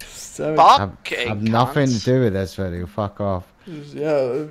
So, Fuck. I've, I've nothing to do with this video. Fuck off. yeah,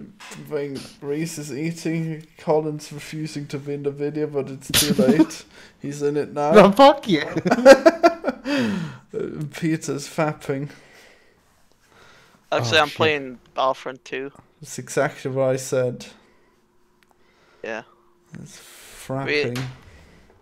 when Reese is eating, Colin's refusing to be in the video, but it's too late. He's in it now. No, fuck you. Peter's fapping. Actually, Oh, I'm shit. playing Battlefront 2. That's exactly what I said. Yeah. It's frapping.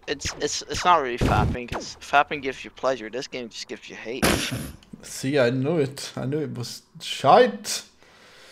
It's it's it's not really fapping because fapping gives you pleasure. This game just gives you hate. See, I knew it. I knew it was shite.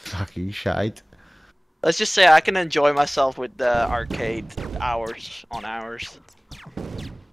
Fucking shite. Let's just say I can enjoy myself with the arcade hours on hours.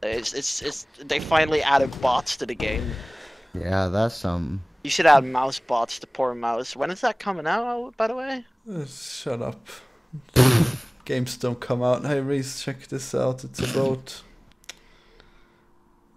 It's it's it's they finally added bots to the game. Yeah, that's something. You should add mouse bots to poor mouse. When is that coming out? By the way. Uh, shut up. Games don't come out. Hey, Reese, check this out. It's about.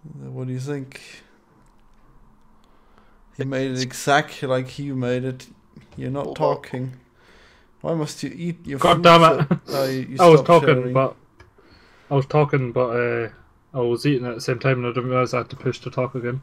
Uh, What do you think? He made it exactly like you made it. You're not Well, talking. Why must you eat your God food damn so- it. Oh, you, you I was stopped talking, sharing. but I was talking, but uh, I was eating at the same time, and I didn't realize I had to push to talk again.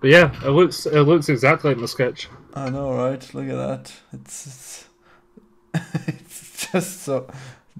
But yeah, it looks it looks exactly like my sketch. I know, right? Look at that. It's it's, it's just so.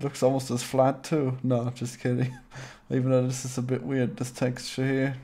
Looks almost as flat too. No, just kidding. Even though this is a bit weird, this texture here.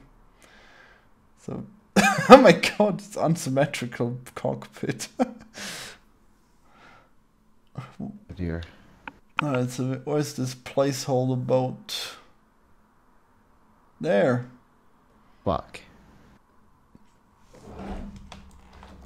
So, oh my god, it's unsymmetrical cockpit. Dear. oh, it's a bit, where's this placeholder boat? There. Fuck.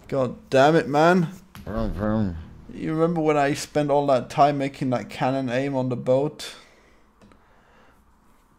God damn it, man. Vroom, vroom. You remember when I spent all that time making that cannon aim on the boat?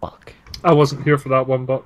Fuck. I wasn't here for that one, but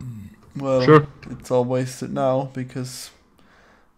Well, Sure. it's all wasted now because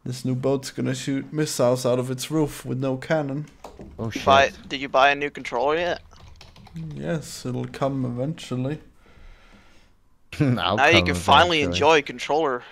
this new boat's gonna shoot missiles out of its roof with no cannon. Oh shit. buy did you buy a new controller yet? Yes, it'll come eventually. I'll now you come can finally enjoy controller.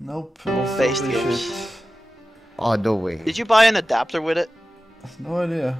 Nope, it'll Based games. shit. Oh no way. Did you buy an adapter with it? I've no idea.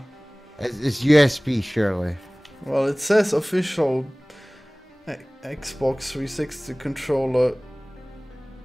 It's, it's USB surely. Well, it says official Xbox 360 controller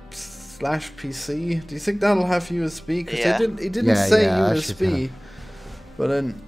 slash PC. Do you think that'll have USB? Because Yeah. it didn't. It didn't Yeah, say yeah, USB. But then,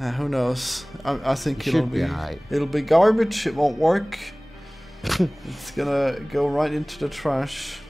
uh, who knows? I, I think It it'll be. be alright. It'll be garbage. It won't work. it's gonna go right into the trash.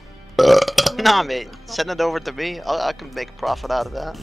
Nah, mate. Send it over to me. i I can make a profit out of that.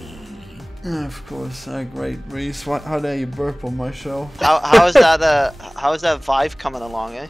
Yeah, of course. Uh, great, Reese. Why, how dare you burp on my show? How how is that uh how is that Vive coming along, eh?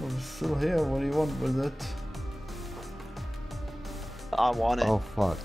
Well, it's still here. What do you want with it? I want it. Oh fuck.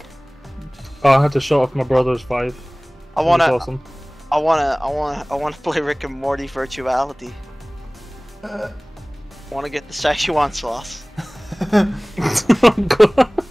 oh, I had to shut off my brother's five. I wanna awesome. I wanna I wanna I wanna play Rick and Morty virtuality. Uh, I wanna get the Szechuan sauce.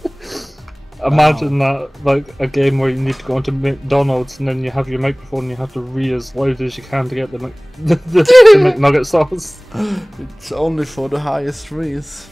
Imagine that, like a game where you need to go into McDonald's and then you have your microphone and you have to read as loud as you can to get the, Mc- the, the, the McNugget sauce. it's only for the highest Reese.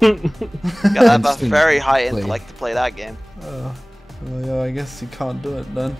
Gotta have a very high play. intellect to play that game. Uh, well, yeah, I guess you can't do it then.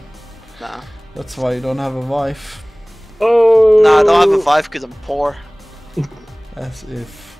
Nah. That's why you don't have a wife. Oh! Nah, I don't have a wife because I'm poor. As if.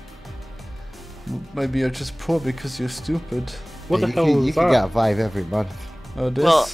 Maybe you're just poor because you're stupid. What Yeah, the you hell can, is you that? can get a Vive every month. Oh, this? Well-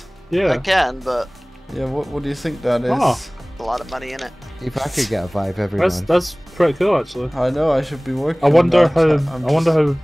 I can, but yeah, what, what do you think that is? Ah. a lot of money in it. If I could get a Vive every That's month. that's pretty cool actually. I know, I should be working I wonder how I'm I wonder how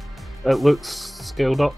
it looks scaled up.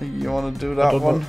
You want to do that don't know. one?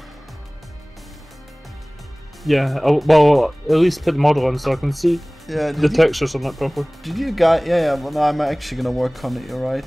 Yeah. I'll, well, at least put the model on so I can see Yeah, the you, textures on it properly. did you guys... Yeah, yeah, well, no, I'm actually going to work on it, you're right.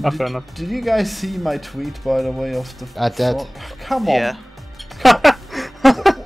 Did, fair enough. did you guys see my tweet, by the way, of the... I did. fro- Come on. Yeah.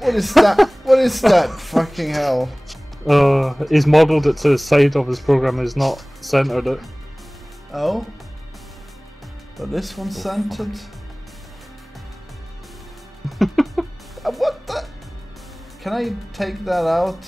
What is that? What is that? Fucking hell. Uh, he's modelled it to the side of his program. He's not centered it. Oh? But this one's centered? Uh, what the? Can I take that out?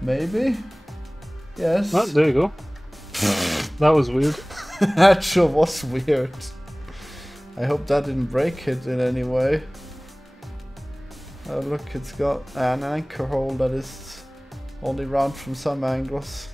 Maybe? Yes. Oh, there you go. that was weird. that sure was weird. I hope that didn't break it in any way. Oh look, it's got an anchor hole that is only round from some angles.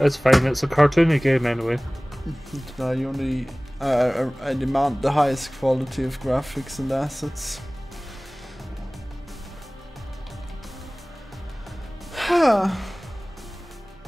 It's fine. It's a cartoony game anyway. Now you only uh, I demand the highest quality of graphics and assets.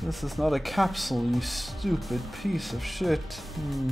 This is not a capsule, you stupid piece of shit. Hmm.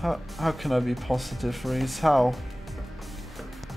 How how can I be positive, Reese? How?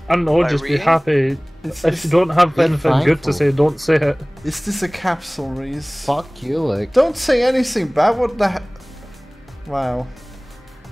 I don't know. By Just be happy. Is If this, you don't have Be anything good to say, don't say it. is this a capsule, Reese? Fuck you, like. Don't say anything bad. What the? he- Wow.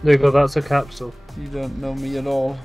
There you go. That's a capsule. You don't know me at all.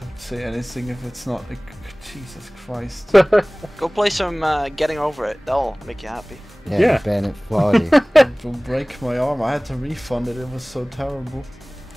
Don't say anything if it's not like Jesus Christ. Go play some uh, Getting Over It. That'll make you happy. Yeah, Yeah. Bennett Foddy. Don't break my arm. I had to refund it. It was so terrible.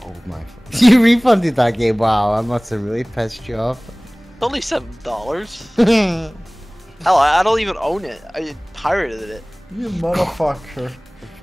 oh my. You refunded that game. Wow, I must have really pissed you off. It's only seven dollars. Hell, I I don't even own it. I pirated it. You motherfucker.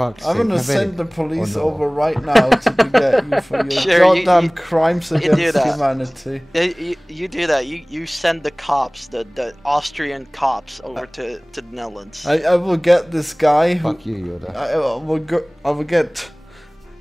For fuck's I'm sake, gonna send the police no. over right now to get you for your Sure, goddamn you- crimes you do against humanity. You, you do that. You you send the cops, the, the Austrian cops, over uh, to, to the Netherlands. I, I will get this guy who Fuck you, Yoda. I, I will go, I will get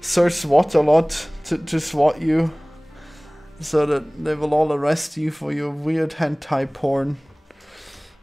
Sir Swat a lot to, to swat you so that they will all arrest you for your weird hentai porn.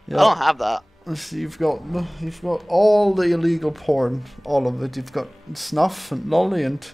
I don't have that. So you've got you've got all the illegal porn, all of it. You've got snuff and lolly, and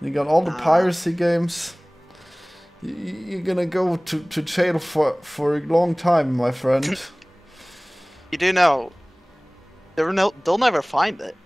you got all the Ah. piracy games. Y- y- You're gonna go to, to jail for for a long time, my friend. You do know. They're no, they'll never find it.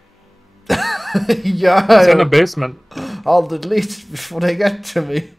yeah, It's in a I'll, basement. I'll delete it before they get to me.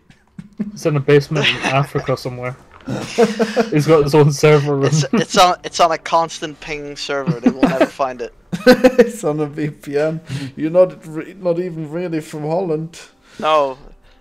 It's in a basement in Africa somewhere. He's got his own server room. It's it's on it's on a constant ping server. They will never find it. it's on a VPN. You're not re- not even really from Holland. No,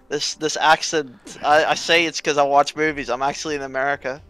this this accent. I, I say it's because I watch movies. I'm actually in America.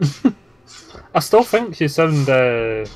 I still think you sound uh,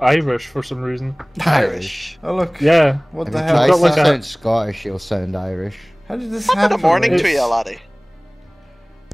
Irish for some reason. Irish. Oh look, Yeah, what If the hell? tries got to like a- sound Scottish, you'll sound Irish. How did this Top of happen? the morning Reece? to you, laddie.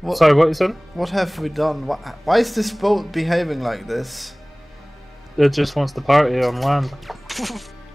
What, sorry, what you said? what have we done? Why, why is this boat behaving like this? It just wants to party on land.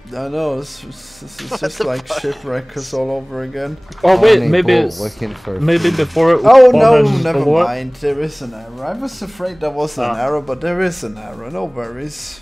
I know it's, is- this is What just like shipwreckers all over again. Oh wait, Only maybe boat it's looking for maybe food. before it. Oh spawned no, in never below mind. There is an error. I was afraid there was an Ah. error, but there is an error. No worries.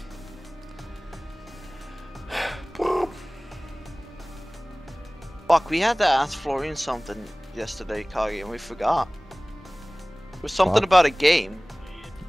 Fuck, we had to ask Florian something yesterday, Kagi, and we forgot. It was something What? about a game.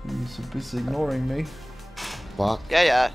He's so busy ignoring me. Fuck. Yeah,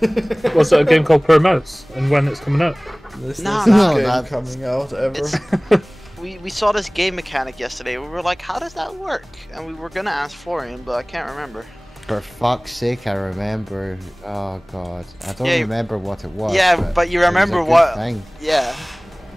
yeah. Was it a game called Poor Mouse? And when it's coming out? This No, is no. game No, coming out ever. We we saw this game mechanic yesterday. We were like, how does that work? And we were gonna ask Florian, but I can't remember. For fuck's sake, I remember. Oh god, I don't Yeah, remember what it was. Yeah, but you it was a remember good what- Thing. Yeah.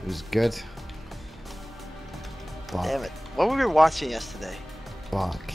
It was good. Fuck. Damn it. What were we watching yesterday? Fuck.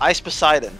Ice Poseidon.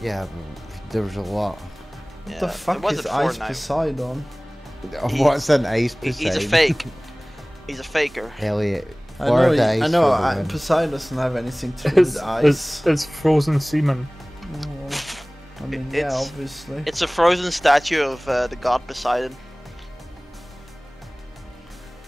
Yeah, but there was a lot. What Yeah, the fuck is Ice Fortnite. Poseidon? He's- What's an ice Poseidon? He's a fake. He's a faker. Elliot. I know, Florida I know I. Poseidon doesn't have anything to do It's, with it's, ice. it's frozen semen. Oh, I mean, It- yeah, obviously. It's a frozen statue of uh, the god Poseidon.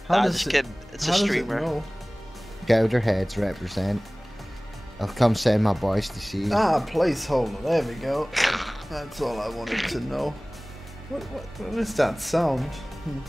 How Nah, does just it- kidding. It's a does it streamer. know? Gouder heads represent. I'll come send my boys to see. you. Ah, placeholder. There we go. That's all I wanted to know. What, what, what is that sound? Hmm.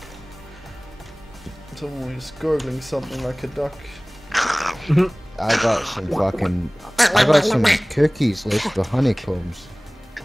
Someone is gurgling something like a duck. I got some fucking. I got some cookies laced with honeycombs.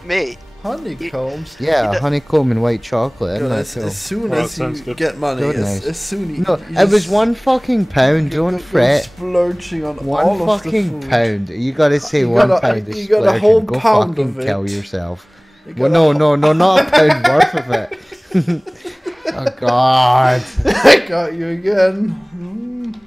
Mate, Honeycombs. Yeah, You know- honeycomb and white chocolate. Isn't that as, cool? as soon that as you good. get money, as, nice. as soon you, No, you it was one fucking pound. you Don't fret. You're splurging on One all of the fucking food. pound. You gotta say You one got a- pound is you got a whole Go pound fucking of kill yourself. You Well, no, no, no, not a pound worth of it. oh God! I got you again.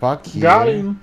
Fuck you. Got him.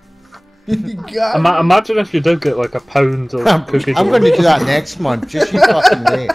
You got Ima- imagine if you did get like a pound of I'm, cookies. I'm going to do that next month. Just you fucking wait.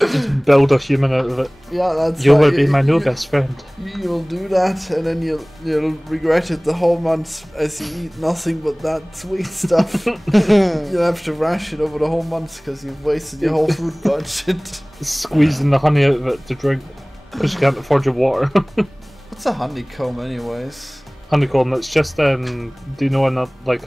Just build a human out of it. Yeah, that's You right. will be my new you- best friend. You'll do that, and then you'll you'll regret it the whole month as you eat nothing but that sweet stuff. you'll have to ration over the whole month because you've wasted your whole food budget. Squeezing the honey out of it to drink because you can't afford your water. What's a honeycomb, anyways? Honeycomb. It's just um. Do you know in a like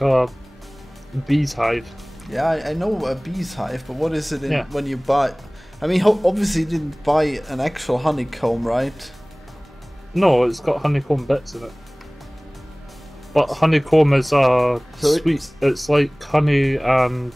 a bee's hive? Yeah, I, I know a bee's hive, but what is it in, Yeah. when you buy? I mean, obviously you didn't buy an actual honeycomb, right? No, it's got honeycomb bits in it. But honeycomb is uh So sweet. it's- It's like honey and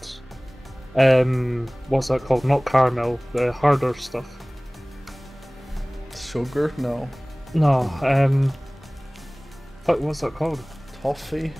um what's that called? Not caramel, the harder stuff. Sugar? No. No, um fuck what's that called? Toffee?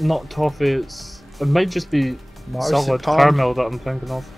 Not toffee, it's it might just be solid Marzipan? caramel that I'm thinking of.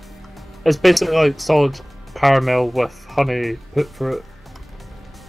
It's basically like solid caramel with honey put through it.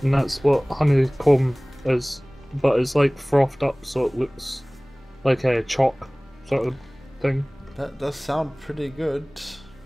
And that's what honeycomb is. But it's like frothed up so it looks like a chalk sort of thing. That does sound pretty good.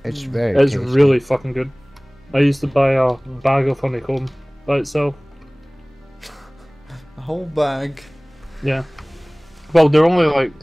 It's very. It's tasty. really fucking good. I used to buy a bag of honeycomb by itself. A whole bag. Yeah. Well, they're only like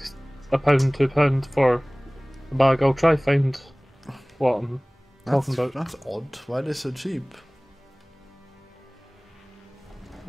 a pound, two pound for a bag. I'll try find what I'm That's, talking about. that's odd. Why are they so cheap?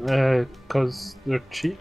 Uh, because they're cheap.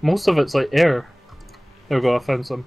Most of it's like air. There we go, I found some.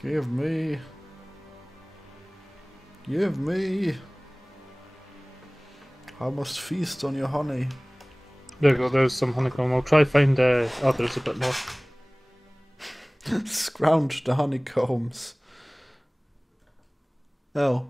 Give me. Give me. I must feast on your honey. There we go, there's some honeycomb. I'll try find uh, others a bit more. Scrounge the honeycombs. Oh,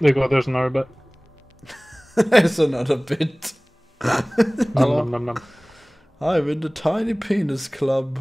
There you go, there's another bit. there's another bit. Nom, nom, nom, nom. I'm in the tiny penis club.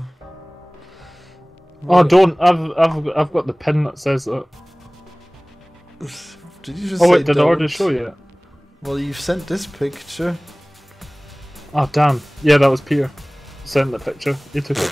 Oh, don't! I've, I've, I've got the pin that says that. Did you just Oh wait, did I already show you? Well, you've sent this picture. Oh damn! Yeah, that was Peter. Sent the picture. He took it.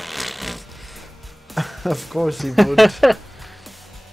of course he would.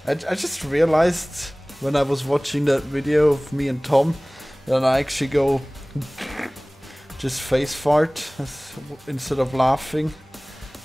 I, I just realized when I was watching that video of me and Tom that I actually go just face fart instead of laughing.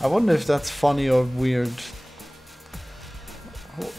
I wonder if that's funny or weird.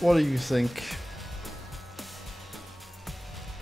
What do you think?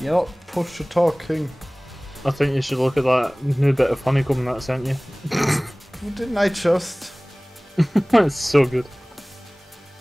You're not push to talking. I think you should look at that new bit of honeycomb that I sent you. Who didn't I trust? it's so good.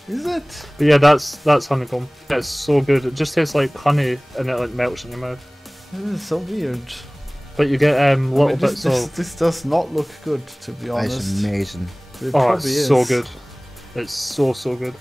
Is it? But yeah, that's that's honeycomb. It's so good. It just tastes like honey and it like melts in your mouth. This is so weird. But you get um I little mean, this, bits this, of this does not look good, to be honest. It's amazing. It oh, probably it's so good. It's so so good.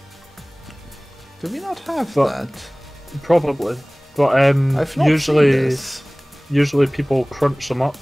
Do we not have But- that? Probably, but um I've not usually seen this. Usually people crunch them up,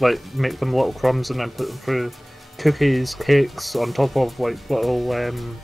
like make them little crumbs and then put them through cookies, cakes on top of like little um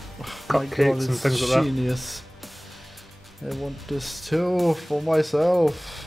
My God, cupcakes and it's things like that. genius. I want this too for myself.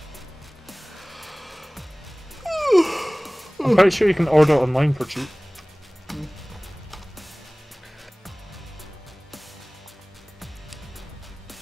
I'm pretty sure you can order it online for cheap.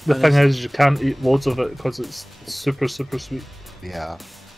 The And thing is, you can't eat loads of it because it's super, super sweet. Yeah.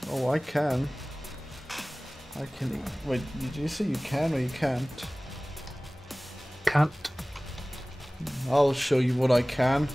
Oh, I can. I can eat. Wait, did you say you can or you can't? Can't. I'll show you what I can.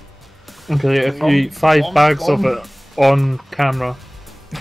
Okay, if you eat five om, bags om. of it on camera,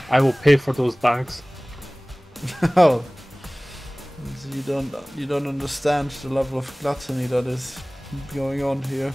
I will pay for those bags. oh. You don't you don't understand the level of gluttony that is going on here.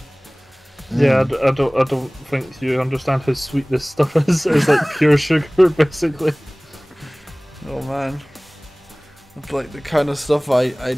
Yeah, I Mm. don't. I don't think you understand how sweet this stuff is. It's like pure sugar, basically. Oh man. It's like the kind of stuff I, I,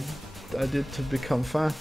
I did to become fat.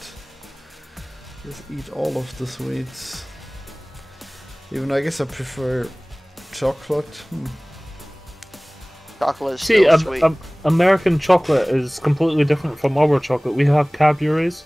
Just eat all of the sweets. Even I guess I prefer chocolate. Hmm. Chocolate is See, still um, sweet. um, American chocolate is completely different from our chocolate. We have Cadbury's,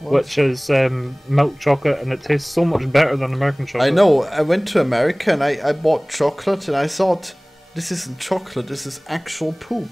What? which is um, milk chocolate, and it tastes so much better than American chocolate. I know. I went to America and I, I bought chocolate and I thought this isn't chocolate. This is actual poop.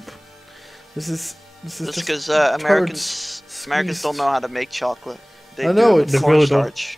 This is this is just because uh, turds Americans Americans don't know how to make chocolate. They I know, it it's- with They really don't.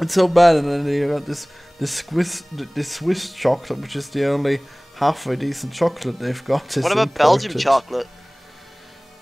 It's so bad, and then you got this this Swiss this Swiss chocolate, which is the only halfway decent chocolate they've got. What about Belgium chocolate?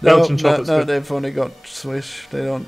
No, Belgian no, no, good. they've only got Swiss. They don't.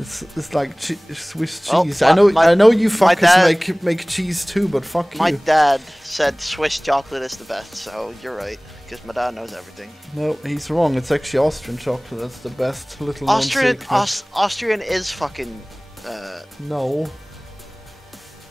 It's it's like che- Swiss cheese. my- I know my- I know you my fuckers dad- make make cheese too, but fuck My you. My dad said Swiss chocolate is the best, so you're right, because my dad knows everything. No, he's wrong. It's actually Austrian chocolate. That's the best little Austrian. Aus- Austrian is fucking. Uh, No.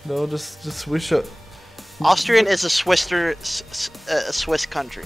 No, just just Swiss. uh, Austrian is a Swisser, s- s- uh, a Swiss country.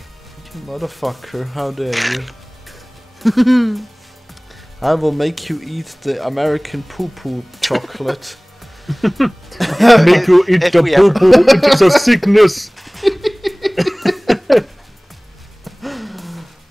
Motherfucker, how dare you? I will make you eat the American poo poo chocolate. Make you eat if the poo poo. It is a sickness.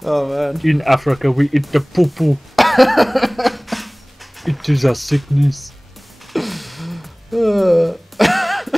oh man. In Africa, we eat the poo poo. it is a sickness. Uh,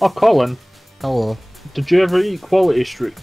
Oh, Colin, Hello. did you ever eat Quality Street?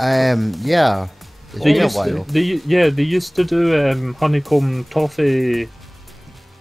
Um, yeah. It's They been a used to, they, yeah, they used to do um, honeycomb toffee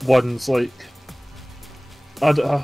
ones like. I d- uh,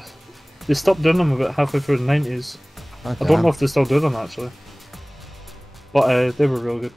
they stopped doing them about halfway through the nineties. I don't know if they still do them actually, but uh, they were real good.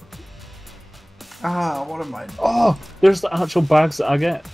ah, what am I? Oh, there's the actual bags that I get.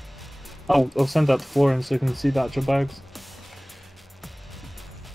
I'll, I'll send that to Florian so you can see the actual bags.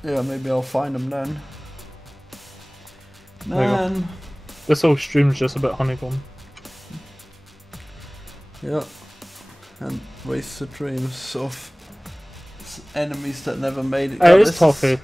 Yeah, maybe I'll find them then. There you go. Man. This whole stream's just about honeycomb. Yeah. And wasted dreams of enemies that never made it. It's this toffee,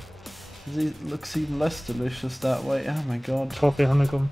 is- It looks even less delicious that way. Oh my god. toffee honeycomb.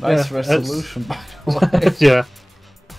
Nice Yeah, resolution, by the way. yeah.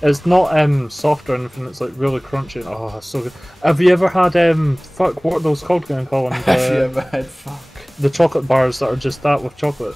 It's not um soft or anything, it's like really crunchy. Oh, it's so good. Have you ever had um fuck what are those called again, Colin? Have you The, ever had fuck? the chocolate bars that are just that with chocolate.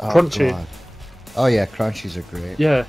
Oh, crunchy. God. Oh yeah, crunchies are great. Yeah.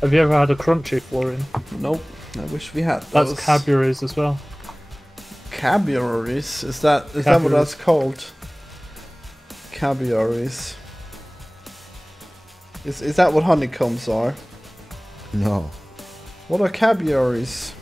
Have you ever had a crunchy Florian? Nope. I wish we had Those. That's those. Cadbury's as well. Caviaries? Is that is that what that's called? Caviaries. Is is that what honeycombs are? No. What are caviaries?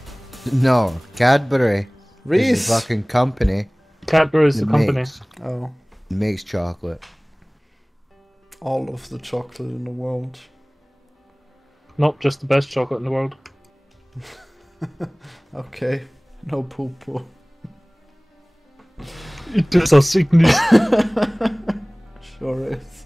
No. Cadbury is Reese. a fucking company Cadbury's the company. makes, Oh, makes chocolate. All of the chocolate in the world. Not just the best chocolate in the world. Okay. No poo poo. It is a sickness. Sure is.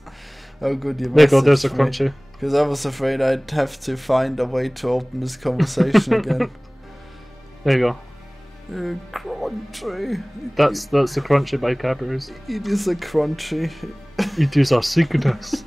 Oh, good you there go, there's a crunchy. Because I was afraid I'd have to find a way to open this conversation again. There you go. Uh, crunchy. That's that's the crunchy by Cadbury's. It is a crunchy. It is a sickness.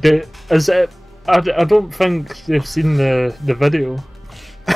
the, is it, I, d- I don't think they've seen the, the video.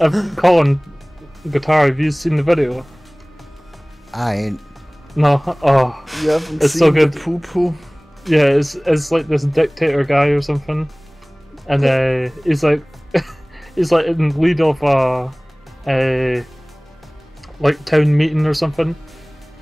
I've, Colin, guitar, have you seen the video? I ain't. No. Oh, You haven't It's seen so the good. poo poo? yeah. It's it's like this dictator guy or something, and uh, he's like, he's like in the lead of a, a, like town meeting or something,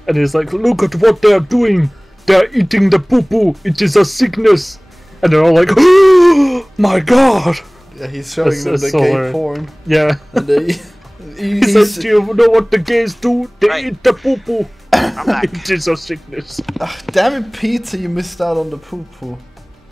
and he's like, look at what they're doing. They're eating the poo poo. It is a sickness, and they're all like, oh my god. Yeah, he's showing It's- them it's the so gay hilarious. porn. Yeah. And they, he- He's he's, like, do you know what the gays do? They Right. eat the poo poo. I'm back. it is a sickness. Ah, damn it, Peter, you missed out on the poo poo.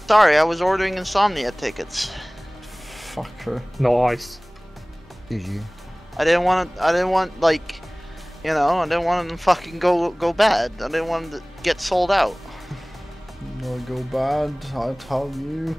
Sorry, I was ordering insomnia tickets. Fucker. Nice. Did you? I didn't want to. I didn't want like, you know, I didn't want them to fucking go go bad. I didn't want them to get sold out. No go bad, I'll tell you.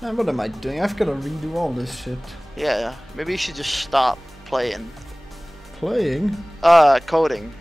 Man, what am I doing? I've gotta redo all this shit. Yeah, maybe you should just stop playing. Playing? Uh, coding.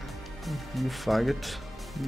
You faggot.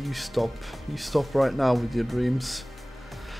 You stop. You stop right now with your dreams.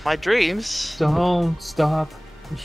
My dreams. Don't stop.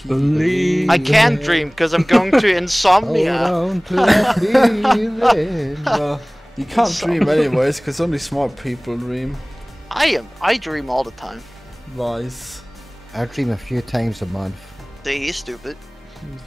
Believe. I can't Yeah. dream because I'm going to Hold insomnia. on to that feeling. Well, you can't dream anyways, because only smart people dream. I am. I dream all the time. Lies. I dream a few times a month. See, he's stupid.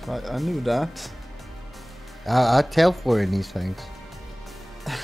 I, I knew that. I, I tell Florian these things.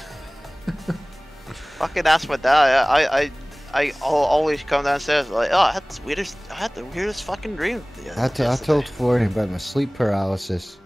Fucking ask my dad. I, I, I al- always come downstairs like, oh, I had the weirdest, I had the weirdest fucking dream. the other- I, t- I told Florian about my sleep paralysis.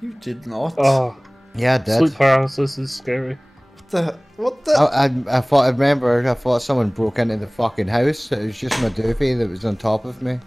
You did not. Oh, Yeah, I did. sleep paralysis is scary. What the? What the? I, I, I thought I remember I thought someone broke into the fucking house. It was just my doofy that was on top of me.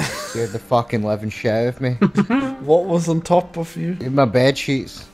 Scared the fucking living shit out of me. What was on top of you? In my bed sheets.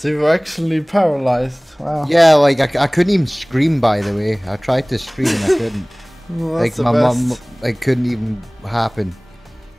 So you were actually paralyzed. Wow. Yeah, like I couldn't even scream. By the way, I tried to scream and I couldn't. Well, like the my best. mum, it couldn't even happen.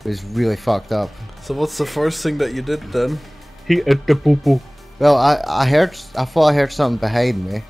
It was really fucked up. So what's the first thing that you did then? He ate the poo poo. Well, I I heard I thought I heard something behind me,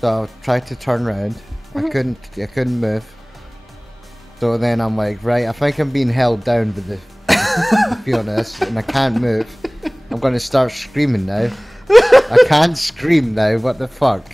so I tried to turn around. I mm-hmm. couldn't I couldn't move. So then I'm like, right, I think I'm being held down with the feeling this, and I can't move. I'm gonna start screaming now. I can't scream now. What the fuck?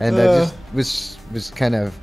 And I Uh. just was was kind of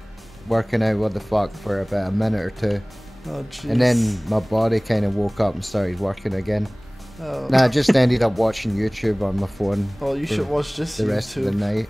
working out what the fuck for about a minute or two, Oh jeez. and then my body kind of woke up and started working again. Oh. Nah, I just ended up watching YouTube on my phone Oh, you should watch this the rest of the night.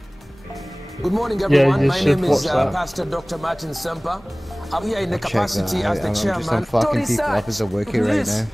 Good morning, everyone. you My name is uh. Pastor Dr. Martin Ssempa. I'm here in the Check capacity as the I'm just chairman. I'm fucking people up Sachs. as a wiki Look at right now.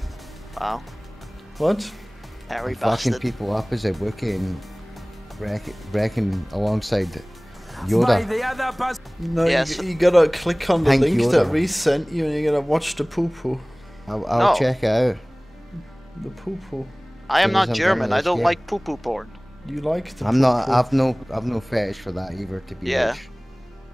Wow, What? Harry Fucking bastard. people up as a wiki and wreck, wrecking alongside By Yoda. the other person. No, Yes. you, you gotta click on the Thank link Yoda. that we sent you, and you gotta watch the poo poo. I'll, I'll No. check it out. The poo poo. I am not German. I don't game. like poo poo porn. You like the I'm not. poo-poo. I've no. I've no fetish for that either. To be honest. Yeah. honest.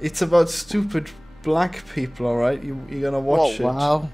It's about stupid black people, alright? You you gonna watch Whoa, it. Wow.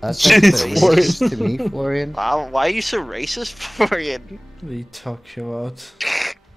That's Jeez, racist to me, Florian. Wow, why are you so racist, Florian? What are you talking about?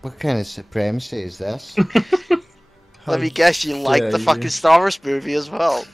What kind of supremacy is this? Let me guess, you like dare the you. fucking Star Wars movie as well.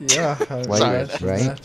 Yeah, how Why dare you- you right? that?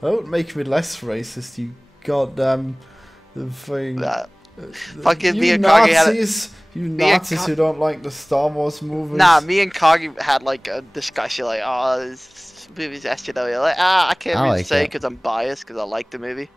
Don't make me less racist, you goddamn the thing. Uh, fucking you me and Kage had a- Nazis, you Nazis Ka- who don't like the Star Wars movies. Nah, me and Kagi had like a discussion, like, oh, this movie's SJW. Like, ah, I can't I really like say because I'm biased because I like the movie.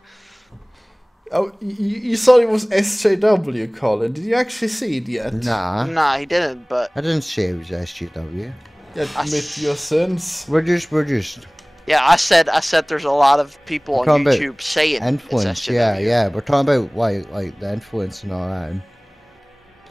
Oh, you, you thought it was SJW, Colin? Did you actually see it yet? Nah. Nah, he didn't, but I didn't say it was SJW. Admit your sins. We're just. We're just yeah, I said, I said there's a lot of people We're on YouTube saying influence. it's Yeah, SJW. yeah. We're talking about why, like the influence and all that. And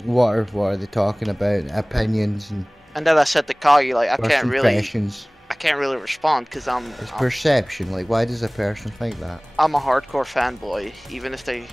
what are what are they talking about? Opinions and And then I said to Kagi, like, I can't really, impressions. I can't really respond because I'm, It's I'm, perception. Like, why does a person think that? I'm a hardcore fanboy, even if they.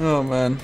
Oh man.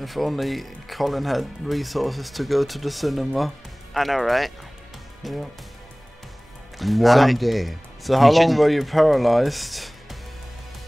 If only Colin had resources to go to the cinema. I know, right? Yeah. One day. So how long were you paralyzed?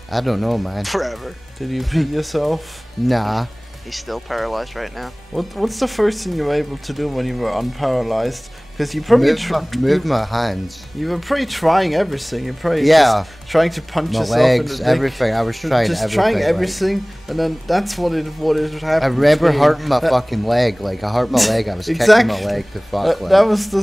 I don't know, man. Forever. Did you beat yourself? Nah. He's still paralyzed right now. What What's the first thing you were able to do when you were unparalyzed? Because you probably Move, tr- my, move you, my hands. you were probably trying everything. You're probably Yeah. just trying to punch My yourself in legs, the dick. everything. I was trying just everything. trying like- everything, and then that's what it what it would happen. I remember to hurting my That- fucking leg. Like, I hurt my leg. I was kicking my leg to fuck. That, like. that was the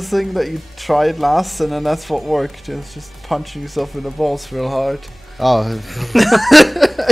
thing that you tried last, and then that's what worked. It was just punching yourself in the balls real hard. Oh,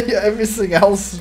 yeah, everything else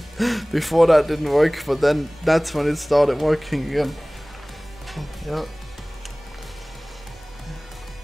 before that didn't work, but then that's when it started working again. Yeah.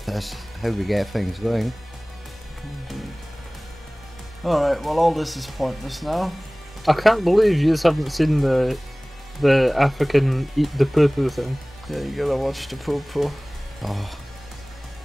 that's how we get things going. Mm-hmm. Alright, well, all this is pointless now. I can't believe you just haven't seen the the African eat the poo poo thing. Yeah, you gotta watch the poo poo. Oh,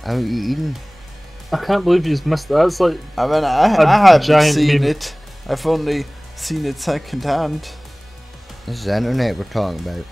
I'm eating. I can't believe you just missed that. It's like I mean, I, A I haven't giant seen meme. it. I've only seen it second hand. This is the internet we're talking about.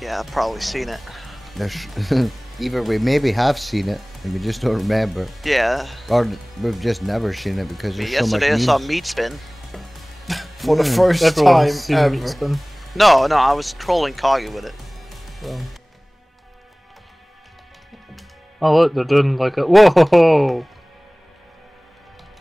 Yeah, I've probably seen it. There's either we maybe have seen it and we just don't remember, Yeah. or we've just never seen it because I mean, there's so much yesterday I saw. Meat Spin. For the Mm. first time everyone's seen ever. Meat Spin. No, no, I was trolling Kagi with it. So. Oh look, they're doing like a whoa.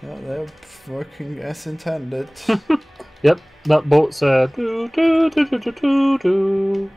Yeah, they're working as intended. Yep, that boat's uh. doo, doo, doo, doo, doo, doo,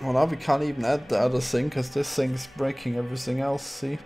well, now we can't even add the other thing, because this thing's breaking everything else, see?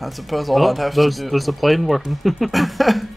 I suppose all Oh, I'd have to do... there's a plane working.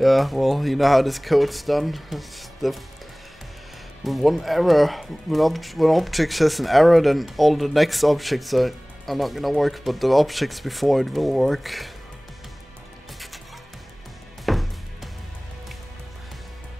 Yeah, well, you know how this code's done. It's the when one error, when, ob- when object has an error, then all the next objects are, are not gonna work, but the objects before it will work.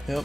Yep.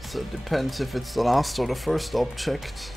So it depends if it's the last or the first object.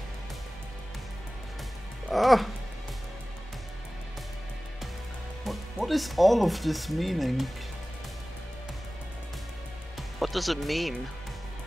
Ah. What what is all of this meaning? What does it mean?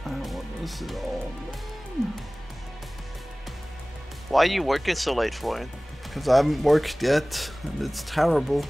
Uh, what does it all mean? Why are you working so late, Florian? Because I haven't worked yet, and it's terrible.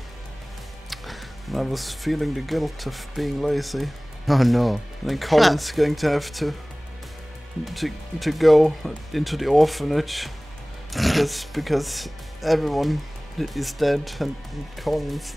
And I was feeling the guilt of being lazy. Oh no. And then Colin's going to have to to to go into the orphanage because because everyone is dead and Colin's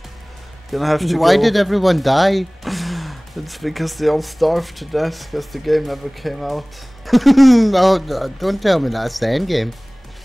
gonna have to Why go. did everyone die? It's because they all starved to death because the game never came out. oh, uh, no, don't tell me that's the end game.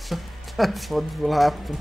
That's what will happen.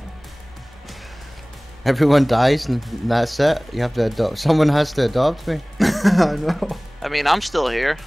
Everyone dies and that's it. You have to adopt. Someone has to adopt me. I know. I mean, I'm still here.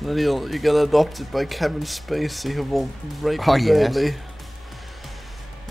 And then you'll you get adopted by Kevin Spacey, who will rape Oh, you yes. daily.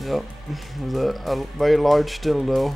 Yep, with a, a very large dildo.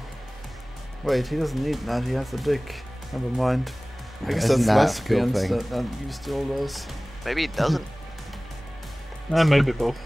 Wait, he doesn't need that. He has a dick. Never mind. I guess Isn't that's that a cool lesbians thing? that, that use dildos. Maybe it doesn't. Eh, maybe both.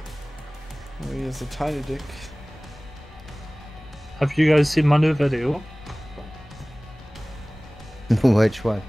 Maybe he has a tiny dick. Have you guys seen my new video? Which one?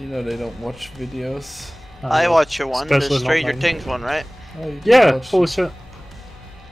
You know they don't watch videos. I Uh, watch your one, the Stranger. Things one, right? Oh, Yeah, watch holy it. shit.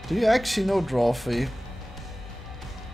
Do you actually know Drawfee?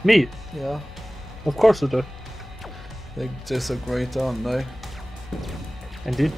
Me? Yeah. Of course I do. They, they're so great, aren't they? Indeed.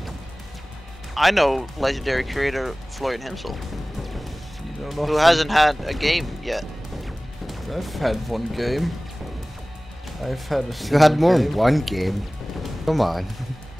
I know legendary creator Florian Himsl, You know who hasn't had a game yet. I've had one game. I've had a You had more game. than one game. Come on.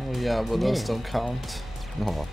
Oh yeah, but those don't count. No.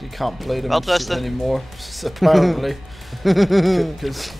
You can't play them Well, shit that's the- anymore, apparently. Because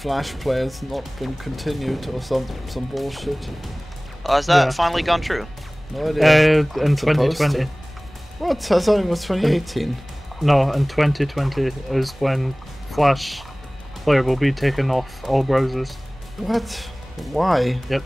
Flash Play has not been continued or some some bullshit. Oh, has that Yeah. finally gone true? No idea. Uh, in Supposed 2020. what? I thought it was 2018. No, in 2020 is when Flash Player will be taken off all browsers What? Why? Yep.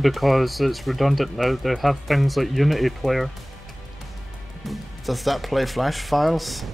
Because it's redundant now. They have things like Unity Player. Does that play Flash files?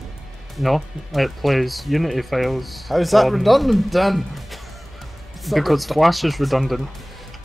No, it plays Unity files. How is that on- redundant then? It's not Because Flash is redundant.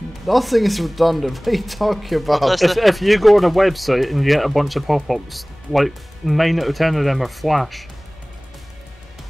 Redundant. Nothing is redundant. What are you talking about? If, if you go on a website and you get a bunch of pop-ups, like 9 out of 10 of them are Flash.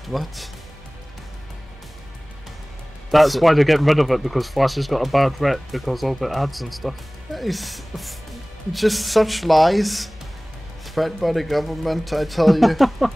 What? That's why they're getting rid of it, because Flash has got a bad rep because of the ads and stuff. It's f- just such lies spread by the government, I tell you.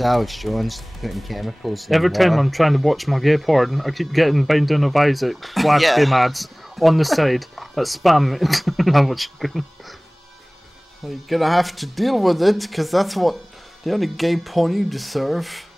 Alex Jones putting chemicals in Every time water. I'm trying to watch my gay porn, I keep getting Binding of Isaac Flash Yeah. game ads on the side that spam me. I'm well, you're gonna have to deal with it, because that's what the only gay porn you deserve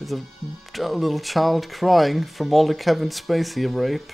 is a, a little child crying from all the Kevin Spacey rape.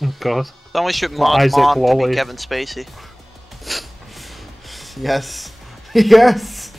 Oh god. someone should Or mod Isaac mod to be Kevin Spacey. Yes. yes!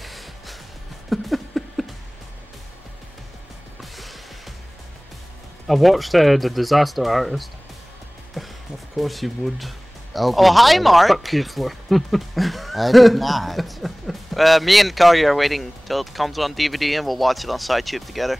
I watched uh, The Disaster Artist. Of course you would. Oh, Oh, hi, God. Mark. Fuck you for. I did not. Uh, me and Kari are waiting till it comes on DVD and we'll watch it on SciTube together.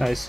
nice.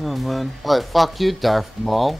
Oh man. oh, fuck you, Darth Maul.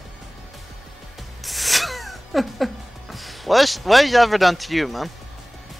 What is what has he ever done to you, man?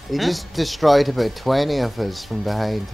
He Hmm? just destroyed about 20 of us from behind.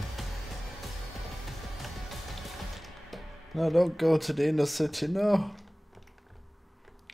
No, don't go to the inner city, no.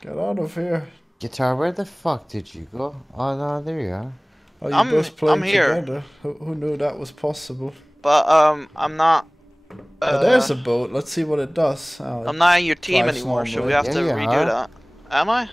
Get out of here. Guitar, where the fuck did you go? Oh, no, there you are. Oh, you I'm- both playing I'm here. together. Who, who knew that was possible? But um, I'm not. Uh, oh, there's a boat. Let's see what it does. Oh, I'm not in your team anymore, so we have Yeah, to redo are. that. Am I?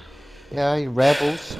Yeah, you rebels.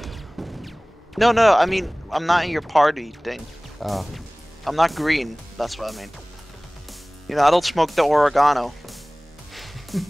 No, no. I mean, I'm not in your party thing. Oh, I'm not green. That's what I mean. You know, I don't smoke the oregano.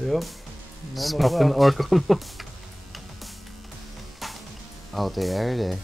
Yep. None of Smoking that. Oracle. Oh, they are they.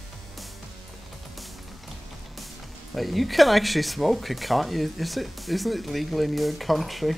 Like, uh, you can actually smoke it, can't you? Is it? Isn't it legal in your country?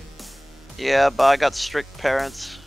Yeah, but I got strict parents.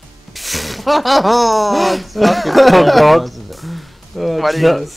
oh, it's God. terrible, wasn't it? Oh, Why do you-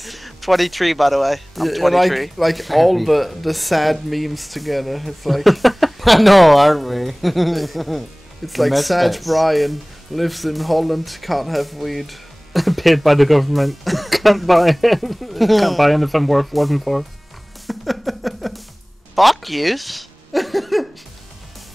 23, by the way. I'm Yeah, 23. like like all the the sad memes together. It's like I know, aren't we? it's like Messed Sag. Brian lives in Holland, can't have weed. Paid by the government. Can't buy it. Can't buy anything worth living for. Fuck yous.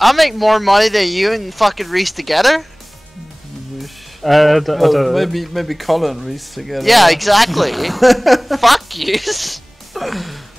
I make more money than you and fucking Reese together. Wish. Uh, d- I Well, don't- maybe maybe Colin and Reese together. Yeah, exactly. Fuck yous.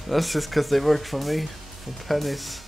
That's just because they work for me for pennies.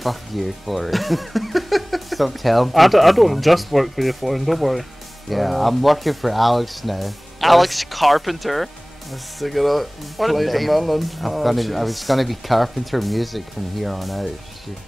Fuck you for it. Stop telling I, d- I people, don't man. just work for you, Florian, don't worry. Yeah, Uh, I'm working for Alex now. Alex Carpenter. Let's stick it out and What a play the name. melon. I'm Oh, gonna, I was gonna be carpenter music from here on out. Shit.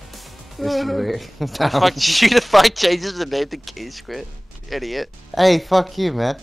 This is weird. Fuck you the fuck changes the name to K Squid. Idiot. hey, fuck you, man.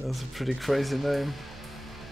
That's a pretty crazy name.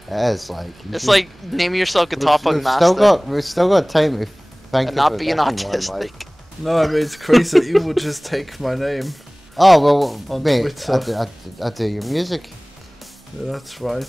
It is like. It's just- like naming yourself we've- Guitar we've Punk Still Master got, we've still got time to think and not about being that one, autistic. like- No, I mean it's crazy that you would just take my name. Oh well, On mate. Twitter. I, do- I, do- I do your music. Yeah, that's right.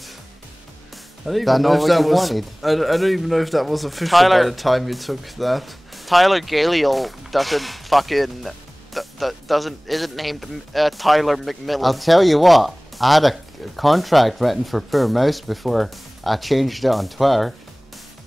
I don't I even know know if that was. wanted. I, don't- I don't even know if that was official by the time you took that. Tyler Glaiel doesn't fucking th- th- doesn't isn't named uh, Tyler McMillan. I'll tell you what. I had a contract written for Poor Mouse before I changed it on Twitter.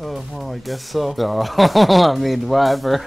Oh, well, I guess so. So I mean, whatever.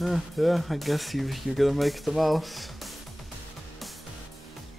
Yeah, yeah, I guess you you're gonna make the mouse.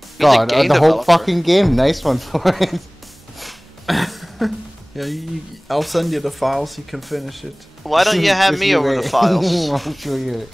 He's a God, uh, game the whole fucking game. Nice one for it. Yeah, you, you, I'll send you the files. You can finish it. Why don't you have me over the wait. files? I'll show you.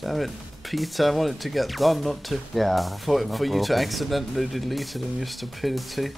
Damn it, Peter! I want it to get done, not to Yeah. for no for you to accidentally delete it in your stupidity.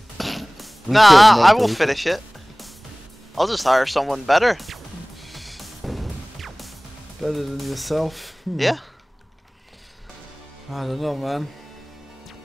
Nah, I will finish it. I'll just hire someone better. Better than yourself. Hmm. Yeah. I don't know, man.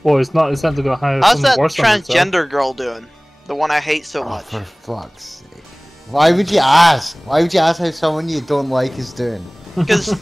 Well, it's not. It's not to go hire How's that worse transgender girl doing? The one I hate so Oh, much. for fuck's sake. Why would you ask? Why would you ask how someone you don't like is doing? Because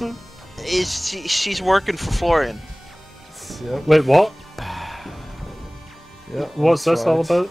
is she, she's working for Florian. Yep. Wait, what? Yep. What's that's this all about?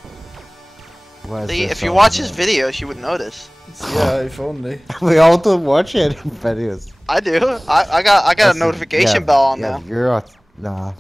What is See, this if you watch his about? videos, you would notice. Yeah, if only. we all don't watch it videos. I do. I, I got I got a Listen, notification yeah, bell on yeah, now. You're a, nah.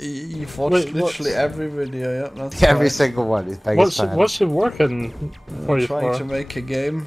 Y- You've watched Wait, literally what's- every video, yep, that's Every right. single one is biggest What's fan. what's she working uh, for I'm you trying for? to make a game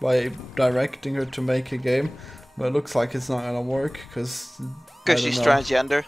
by directing her to make a game, but it looks like it's not gonna work because Because she's transgender.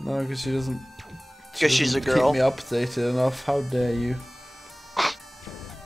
No, because she doesn't. 'Cause she's a doesn't girl. Keep me updated enough. How dare you?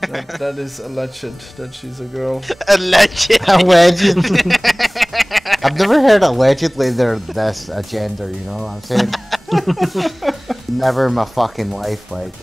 that, that is alleged that she's a girl. Alleged. Allegedly. I've never heard allegedly they're this a gender, you know what I'm saying? never in my fucking life, like.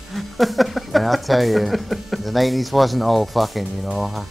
And I'll tell you, the 90s wasn't all fucking, you know,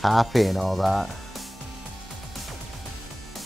happy and all that.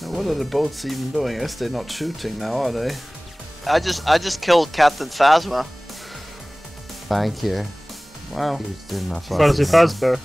Now, what are the boats even doing? I guess they're not shooting now, are they? I just I just killed Captain Phasma. Thank you. Wow, He was doing my Fantasy fucking.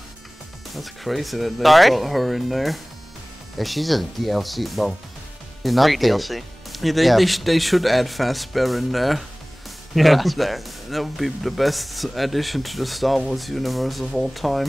That's crazy that they Sorry? got her in there. Yeah, she's a DLC. Well, she's not Free DLC. Yeah, they, Yeah. They, sh- they should add Fazbear in there. Yeah. That's. That would be the best addition to the Star Wars universe of all time.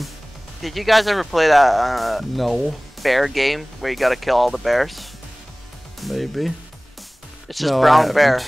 Did you guys ever play that uh, No, bear game where you gotta kill all the bears? maybe. It's just no, I brown bear.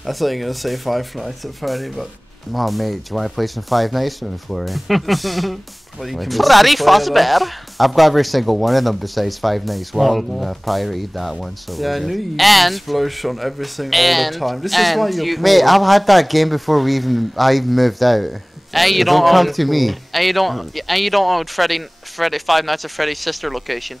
I thought you were gonna say Five Nights at Freddy, but Oh, mate, do you want to play some Five Nights with me, Florian? well, you Wait, can Freddy Freddy play that. Fazbear. I've got every single one of them besides Five Nights World, and no. I've pirated that one, so. Yeah, I we're knew good. you And- and, splurge on everything all the time. This is why you're you- Mate. I've had that game before we even I even moved out. And you don't don't come own, to me. and you don't hmm. and you don't own Freddy Freddy Five Nights at Freddy's sister location.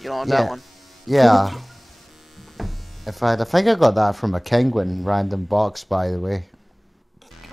You don't Yeah. that one. Yeah. In fact, I think I got that from a Penguin random box, by the way.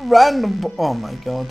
Random. Bo- oh my god.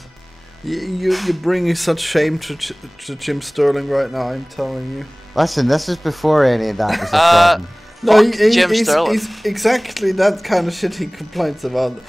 You, you, you're bringing such shame to, Ch- to Jim Sterling right now, I'm telling you. Listen, this is before any of that was a Uh, problem. No, he, he- Jim he's, Sterling. he's exactly that kind of shit he complains about.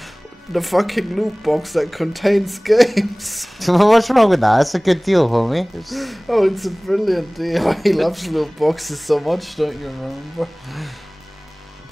The fucking loot box that contains games. What's wrong with that? It's a good deal, homie. It's- Oh, it's a brilliant deal. He loves loot boxes so much, don't you remember?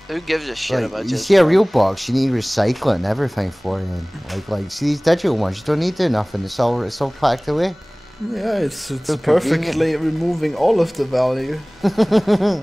Who gives a shit like, about you just see a real box, you need recycling everything for it. Like, like, see these digital ones, you don't need to do nothing. It's all, it's all packed away. Yeah, it's it's So convenient. perfectly removing all of the value.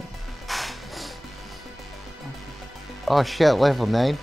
Oh shit, level nine.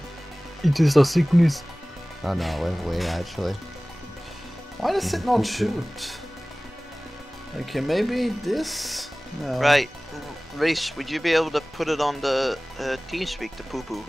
It is a sickness. Oh no, level eight actually. Why does it not shoot? Okay, maybe this? No. Right, Reese, would you be able to put it on the uh, TeamSpeak, the poo poo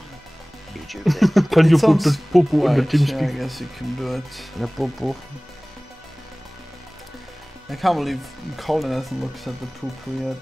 YouTube thing? Can you put the sounds- poo poo in the Right, team yeah, I guess you can do it. The poo poo. I can't believe Colin hasn't looked at the poo poo yet.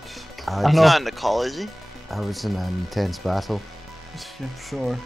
I, I He's know. not in the call, is he? I was in an intense battle. Yeah, sure.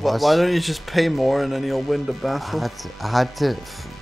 Why, why don't you just pay more and then you'll win the I battle? had to, I had to,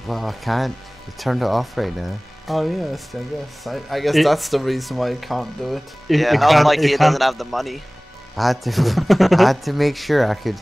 well, I can't. I turned it off right now. Oh yes, I guess. I, I guess It- that's the reason why you can't do it. It- yeah, it not like he doesn't have the money. I had to, I had to make sure I could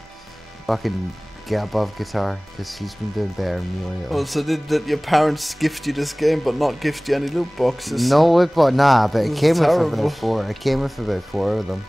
fucking get above guitar because he's been doing better than me lately. Oh, so did, did your parents gift you this game but not gift you any loot boxes? No, it, but nah, but it This is came with terrible. about four. It came with about four of them.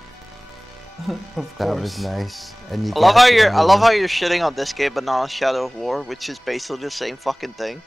of That was nice. And you I love how you're I love how you're shitting on this game but not on Shadow of War, which is basically the same fucking thing.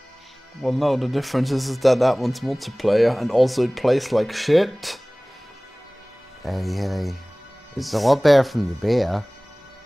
Well, no, the difference is, is that that one's multiplayer and also it plays like shit. Hey, hey. It's a lot better from the beta.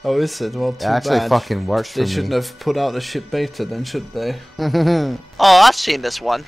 Oh, is it? Well, too It actually bad. fucking works for They shouldn't me. have put out a shit beta then, should they? Oh, I've seen this one.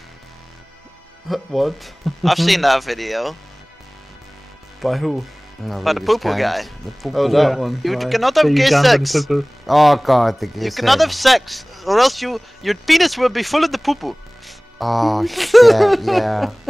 what? I've seen that video. By who? No, By the really poo-poo guy. The poo-poo Oh, that Yeah. one. You right. cannot The have gay sex. poo-poo. Oh god, the gay You cannot have sex, or else you your penis will be full of the poo poo. Oh shit, yeah.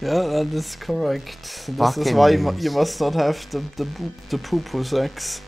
Yeah, that is correct. This is why you, you must not have the the boo- the poo poo sex.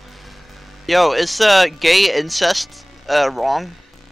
Yo, is uh, gay incest uh, wrong?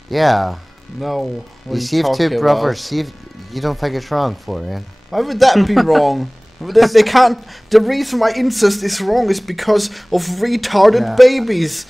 Yeah. No. what you see if two brothers, see if you don't think it's wrong for it. Why would that be wrong? They, they can't. The reason why incest is wrong is because of retarded Yeah. babies.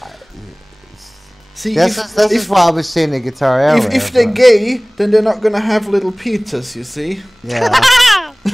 See, This if, is this if, is what I was saying to guitar earlier. if, if they're gay, then they're not gonna have little Peters. You see, Yeah.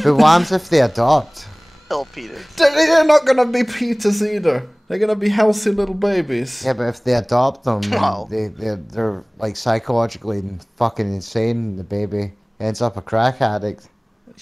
but what if they adopt? Hell, Peter. they're, they're not gonna be Peters either. They're gonna be healthy little babies. Yeah, but if they adopt them, Wow. they they they're like psychologically fucking insane. The baby ends up a crack addict.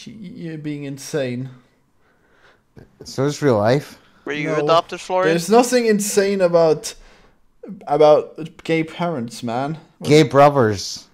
You're being insane. So is real life. Were you No, adopted, Florian? There's nothing insane about about gay parents, man. Gay brothers.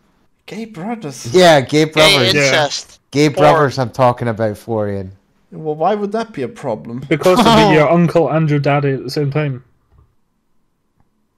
Gay brothers. Yeah, gay Gay brothers. Yeah. incest. Gay Porn. brothers. I'm talking about Florian. Well, why would that be a problem? Because to be your uncle and your daddy at the same time.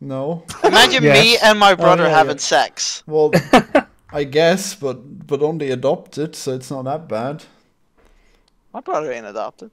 No. Imagine Yes. me and my oh, brother yeah, having yeah. sex. Well, I guess, but but only adopted, so it's not that bad. My brother ain't adopted.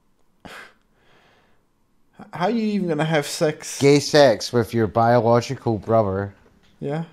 How are you even gonna have sex? Gay sex with your biological brother. Yeah.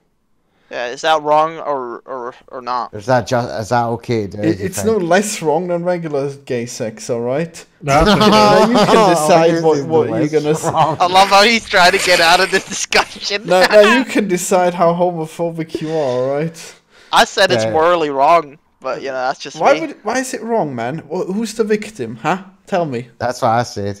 Yeah, is that wrong or or or not? Is that just is that okay? It, it's no less wrong than regular gay sex, all right? That's Now okay. you can decide This what, is the what you're gonna say. wrong. I love how he's trying to get out of this discussion. Now, now you can decide how homophobic you are, all right? I said it's morally wrong, but you know that's just Why me. would why is it wrong, man? Who's the victim, huh? Tell me. That's what I said.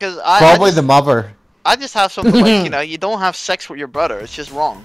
Because I, I Probably just, the mother. I just have something like you know you don't have sex with your brother. It's just wrong.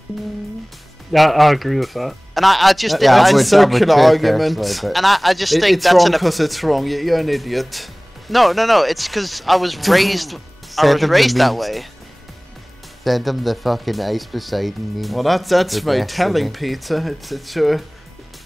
Yeah, I agree with that. And I, I just Yeah, I, I would- a I circular too, argument. and I, I just It- think it's that's wrong because it's wrong. You- You're an idiot. no no no. It's because I was raised I was raised that way. Send him the fucking ice Poseidon meme. Well, that's that's The very telling, isn't Peter. It's it's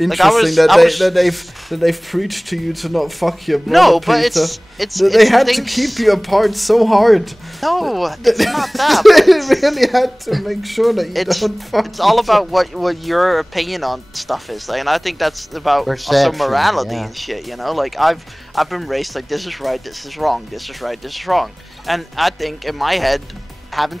uh, Like, interesting was- that they was- that they've that they've preached to you to not fuck your brother, No, but Peter. it's it's That they it's had to keep you apart so hard. No, it's not that. they really had to make sure that you It's don't fuck. it's all about what what your opinion on stuff is like, and I think that's about also morality yeah. and shit. You know, like I've I've been raised like this is right, this is wrong, this is right, this is wrong, and I think in my head, having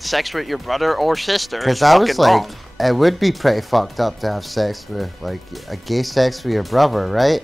sex with your brother or sister is I fucking was like, wrong. It would be pretty fucked up to have sex with, like, a gay sex with your brother, right?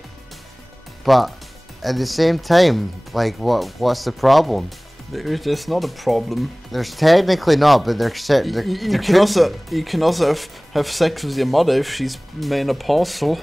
But at the same time, like, what what's the problem? There- There's not a problem. There's technically not, but there's set. You, There, you- you there can could- also you can also have, have sex with your mother if she's menopausal.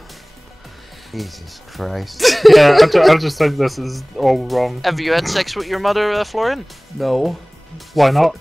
Jesus Christ. yeah, I, ju- I just think this is all wrong. Have you had sex with your mother, uh, Florian? No. Why not?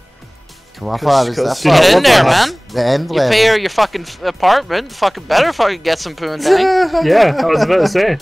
Come on, I 'Cause- thought it was, I 'cause- thought Get in there, was man. The end You level. pay her your fucking f- apartment. Fucking better fucking get some poontang. Yeah, I was about to say.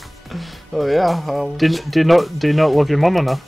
Oh yeah. Um, Do, do you not do you not love your mum enough?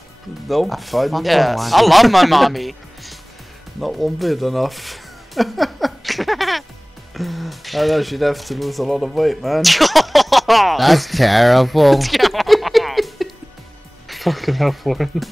nope. Fine. Yeah, I love my mommy. Not one bit enough. I know she'd have to lose a lot of weight, man. That's terrible. Fucking hell, Florian.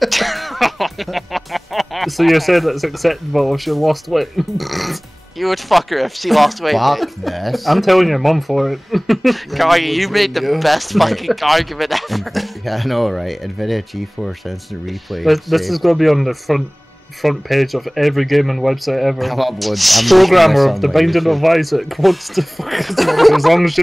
so you said it's acceptable if she lost weight? you would fuck her if she lost weight. Fuck this. I'm telling your mum for it. Cargy, you made the best fucking argument ever. yeah, I know, right? Nvidia GeForce Instant Replay. This, this is going to be on the front front page of every gaming website ever. I'm upload. I'm Programmer of the Binding YouTube. of Isaac wants to fuck as long as she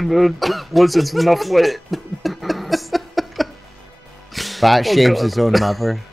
moved, loses enough weight. Fat Oh, shames God. his own mother.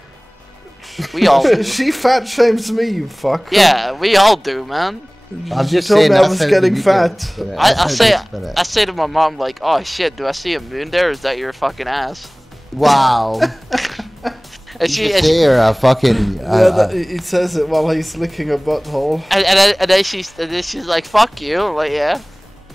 We all do. she fat shames me, you fuck. Yeah, we all do, man. I'm just told saying me I that was getting fat. I, I say. I say to my mom like, oh shit, do I see a moon there? Is that your fucking ass? Wow. And she, you and, she- a fucking. Yeah, Uh, that, he says it while he's licking a butthole. and, and, then, and then she's and then she's like, fuck you. I'm like, yeah.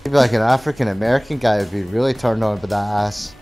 maybe like an African American guy would be really turned on by that ass.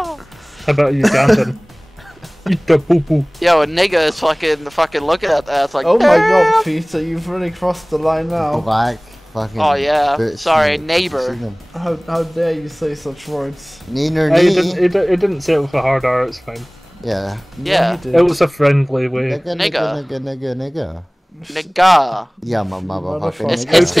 How about Ugandan? Eat the poo poo. Yo, a nigga is fucking fucking looking at that. It's like, Oh my "Damn." god, Peter, you've really crossed the line now. Black fucking. Oh, yeah. Sorry, neighbor. How, how dare you say such words? Neener He knee. didn't, he, di- he didn't say it with a hard R, it's fine. Yeah. Yeah. he did. It was a friendly way. Nigga, nigga, Nigga. nigga, nigga, nigga. Nigga. Yeah, my motherfucking It's- How nigga. it's- to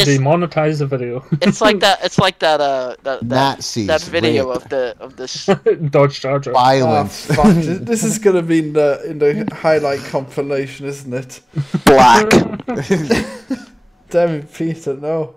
demonetize the video. It's like that. It's like that. Uh, that that, Nazis. that video rape, of the of this. Dodge Charger. Violence. fuck. this, this is gonna be in the in the highlight compilation, isn't it? Black. Damn it, Peter, no.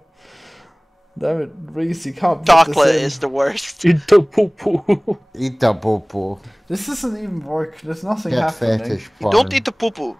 Damn it, Reese, you can't Chocolate is the worst. Eat the poo poo. Eat the popo. This isn't even work. There's nothing Get happening. fetish porn. don't eat the poo poo.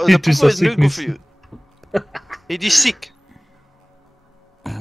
It the poo is poo a is not good for you. It is sick.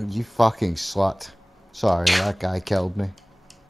You fucking slut. Sorry, that guy killed me.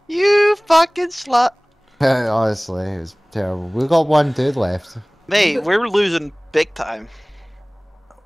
You fucking slut. Honestly, it was terrible. We got one dude left. Mate, we're losing big time.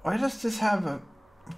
Why does this have a?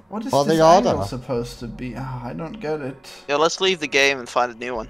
What is Well, this they are angle though. supposed to be? Ah, I don't get it. Yeah, let's leave the game and find a new one.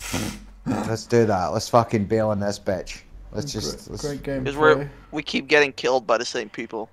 Let's do that. Let's fucking bail on this bitch. Let's just. great, Let's, great game. Because we're we keep getting killed by the same people.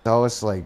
It's always like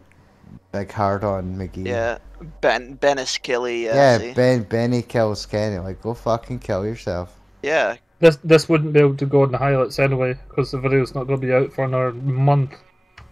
big hard on McGee. Yeah, Ben Bennis Killy. Yeah, Yeah, see? Ben Benny kills Kenny. Like, go fucking kill yourself. yeah. This this wouldn't be able to go in the highlights anyway, because the video's not going to be out for another month.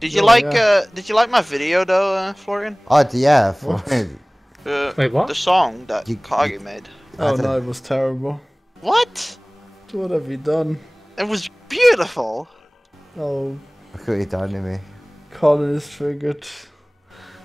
Did you Oh, like yeah. uh Did you like my video though, uh, Florian? Oh yeah, for, What? Uh, Wait, what? the song that You- Kage you- made. Oh no, it was terrible. What? What have you done? It was beautiful. Oh, look what you done to me. Colin is triggered.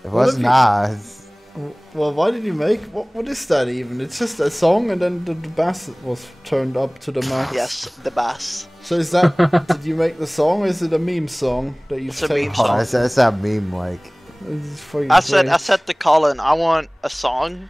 It was nice. have Well, why did you make? What? What is that even? It's just a song, and then the, the bass was turned up to the max. Yes, the bass. So is that? did you make the song? Or is it a meme song that you It's a taped? meme Oh, song. that's, that's that meme. Like, It's for your I said I said to Colin, I want a song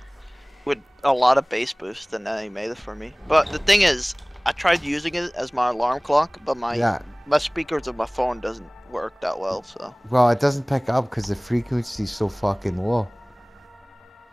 with a lot of bass boost, and then he made it for me. But the thing is, I tried using it as my alarm clock, but my yeah. my speakers of my phone doesn't work that well. So Well, it doesn't pick up because the frequency's so fucking low.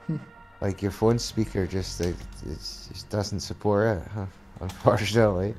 like your phone speaker just it, it's, just doesn't support it, huh, unfortunately.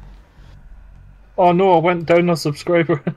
Oh no, I went down a subscriber.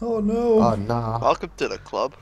Oh no! Oh no! welcome to the club.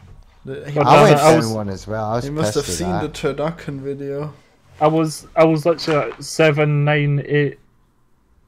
The- he, I went down was- one as well. I was he must have pissed at seen the that. turducken video. I was I was literally at seven nine eight,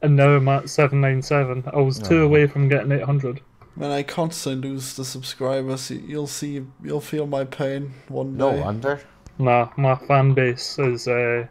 and now I'm at seven nine seven. I was two Oh. away from getting eight hundred. When I constantly lose the subscribers, you'll see, you'll feel my pain one No day. wonder. Nah, my fan base is uh,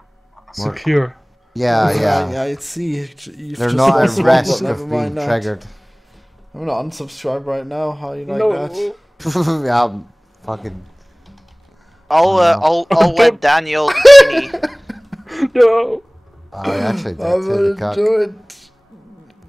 secure. Yeah, yeah. yeah, I see. You've They're just not at lost risk never of being mind that. triggered. I'm gonna unsubscribe right now. How you like no, that? yeah, I'm fucking. I'll uh, I'll I'll let Daniel No. I actually did I'm the gonna cock. do it.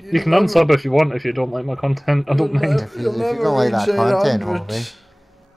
You can unsub if you want if you don't like my content. I don't mind. If you- if you don't like that content, homie.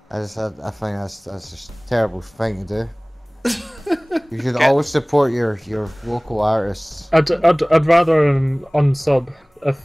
I just, I, I think that's that's just a terrible thing to do. you should Okay. always support your your local artists. I'd, I'd, I'd rather um, unsub if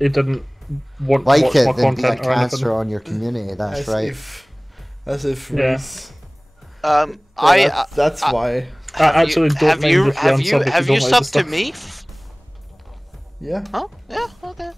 it didn't want to Like watch it my than be a content anything. cancer on your community. That's As right. if, as if Yeah. Um, Yeah, I that's, that's I- why. I have actually you, don't have mind you if have you have you you don't like the subbed to me? Yeah, Huh? Yeah. Okay.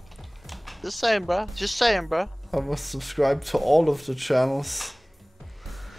Just saying, bro. Just saying, bro. I must subscribe to all of the channels.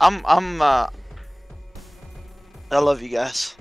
I'm I'm uh. I love you guys.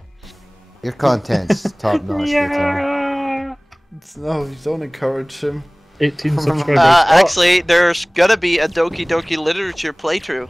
Your content's top notch. Yeah. Yeah. It's, no, you don't encourage him. 18 subscribers. Uh, Oh, actually, there's gonna be a Doki Doki literature playthrough.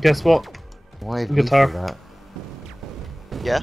guess what? Why me Guitar. For that? Yeah.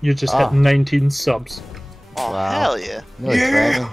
You just Ah. hit 19 subs. Oh Wow. hell yeah! No, it's raining.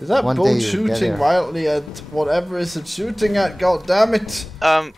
Is that One day boat shooting wildly at whatever is it shooting at? God damn it! Um,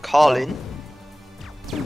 Colin,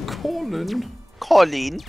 Colin. Colin,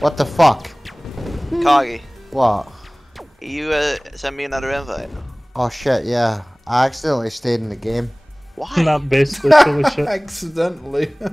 What the fuck? Kagi, What? you uh, send me another invite. Oh shit, yeah. I accidentally stayed in the game. Why? That basically shit. Accidentally.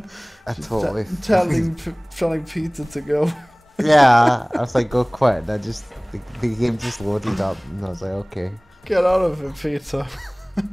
I totally. T- telling P- telling Peter to go. yeah, I was like, go quit. And I just. The, the game just loaded up, and I was like, okay. Get out of it, Peter.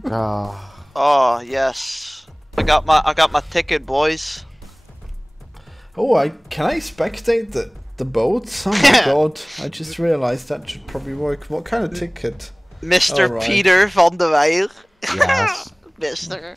Oh, Oh yes, I got my I got my ticket, boys. Oh, I can I spectate the the boats? Oh my god! I just realized that should probably work. What kind of ticket? Mr. Alright. Peter van der Weijer. yes. Mister.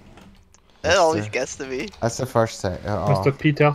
It always gets to me. That's the first time. Oh, Mr. Peter.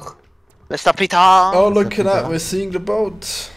Mr. Peter. Oh, look Mr. at that! We're seeing the boat.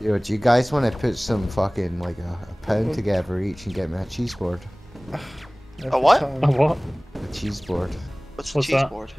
yo, do you guys want to put some fucking, like, a, a pound together each and get me a cheese board? a what? time. A what? A cheese board. What's, What's the cheese that? board?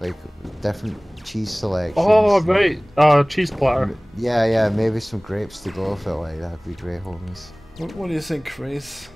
Like, different cheese selections. Oh, right. Uh, cheese platter. Yeah, yeah, maybe some grapes to go with it, like, that'd be great, homies. What, what do you think, Chris?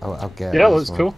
I'll, I'll get Yeah, this looks one. cool.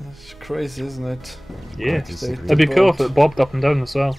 That's crazy, isn't it? Yeah. Disagree. It'd be cool if it bobbed up and down as well.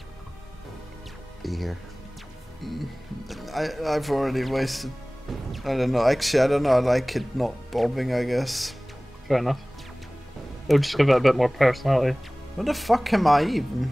Be here. Mm, I I've already wasted. I don't know. Actually, I don't know. I like it not bobbing. I guess. Fair enough. It'll just give it a bit more personality. Where the fuck am I even?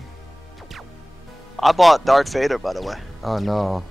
I bought Darth Vader, by the way. Oh no.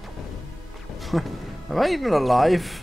Am I even alive?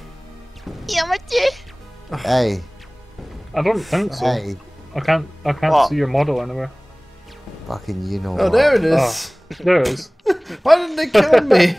Hey, I don't think so. hey, I can't. I can't What? see your model anywhere. fucking you know Oh, what. there it ah, is. There it is. Why didn't they kill me?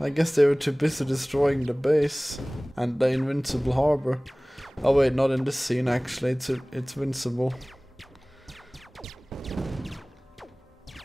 I guess they were too busy destroying the base and the invincible harbor. Oh wait, not in this scene actually. It's it's invincible.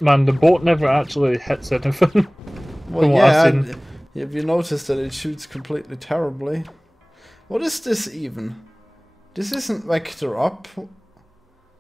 Man, the boat never actually hits anything. Well, yeah. I've and Have you noticed that it shoots completely terribly? What is this even? This isn't vector up.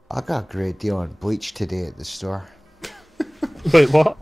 I got a great deal on bleach today at the store. Wait, what?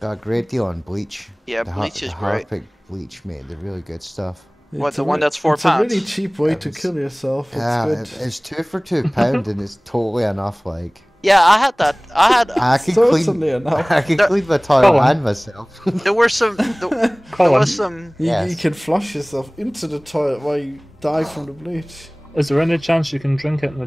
Got a great deal on bleach. Yeah, the Har- bleach is the great. Harpic bleach, mate. They're really good stuff. What, It's the a one re- that's four it's a really cheap way That to kill yourself. It's yeah, good. it's two for two pound and it's totally enough. Like Yeah, I had that. I had. I can Certainly clean, enough. I can The- clean my toilet Colin. and myself. There were some. There, there Colin, was some. You, Yes. you can flush yourself into the toilet while you die from the bleach. Is there any chance you can drink it in the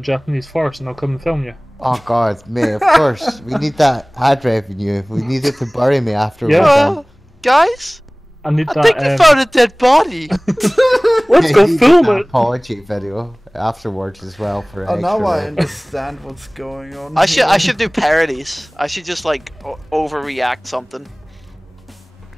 Japanese forest and I'll come and film you? oh God, mate! Of course, we need that ad revenue. We need it to bury me after Yeah. we're done. Uh, guys, I need I that. think we um, found a dead body. Let's go film an it. Apology video afterwards as well for Oh, now I understand what's going on. I should. I should do parodies. I should just like o- overreact something.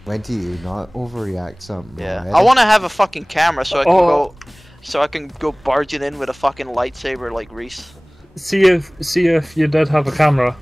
When do you not overreact something? Yeah. already? I want to have a fucking camera so I can Oh. go. So I can go barging in with a fucking lightsaber like Reese. See if see if you did have a camera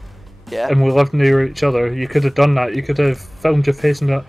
Yeah. and we lived near each other. You could have done that. You could have filmed your face and that.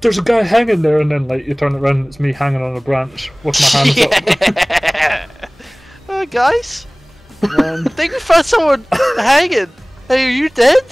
There's a guy hanging there, and then like you turn it around, and it's me hanging on a branch with my hands up. uh, guys, Man, I think we found someone hanging. Hey, are you dead?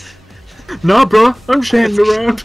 Nah, bro, I'm standing around.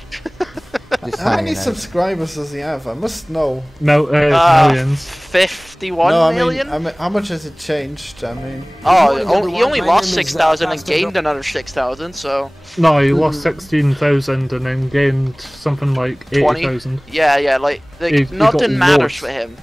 Just how many out. subscribers does he have? I must know. No, uh, Uh, millions. Fifth, 51 no, I million? mean, I mean, how much has it changed? I mean, oh, morning, oh, he only lost name is, uh, 6,000 and gained Doc. another 6,000, so No, he lost sixteen thousand and then gained something like 20? eighty thousand. yeah, yeah, like, like He- he nothing got matters loads. for him.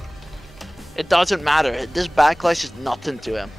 It doesn't matter. This backlash is nothing to him.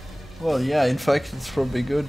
well, yeah. In fact, it's probably good.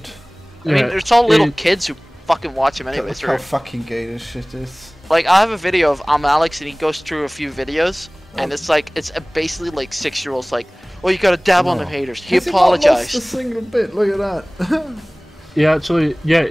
I mean, there's all little he- kids who fucking watch him Look anyways. how Or, fucking gay this shit is. like, I have a video of I'm Alex, and he goes through a few videos, and Oh. it's like it's uh, basically like six year olds like, oh, you gotta dab on No. them haters. He Has not lost a single bit. Look at that. yeah, actually, yeah,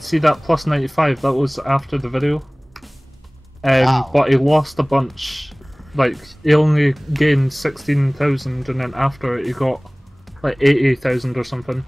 see that plus 95, that was after the video. Um, Wow. But he lost a bunch. Like, he only gained 16,000, and then after it, he got like 80,000 or something.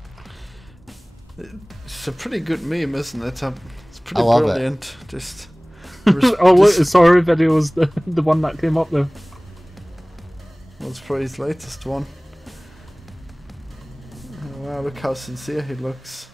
It's a pretty good meme, isn't it? Um, It's pretty I love it. brilliant. Just. res- oh, look, just- the sorry video was the, the one that came up there. Well, it's probably his latest one. Oh, wow, look how sincere he looks.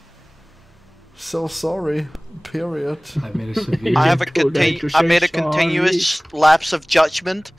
So sorry. Period. I made a severe. I have a Told continu- I made a sorry. continuous lapse of judgment.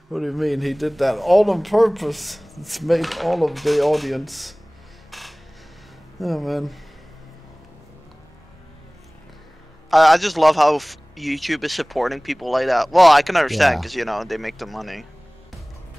What do you mean? He did that all on purpose. It's made all of the audience. Oh man. I, I just love how f- YouTube is supporting people like that. Well, I can understand Yeah. because you know they make the money.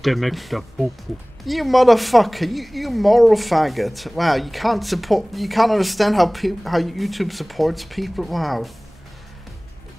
They make the poo-poo. You motherfucker! You you moral faggot! Wow, you can't support. You can't understand how peop how YouTube supports people. Wow.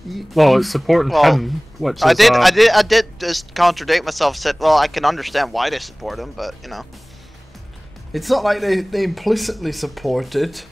You, Well, it's supporting Well, him, which is I did, uh, I did, I did just contradict myself. Said, well, I can understand why they support him, but you know, it's not like they, they implicitly support it.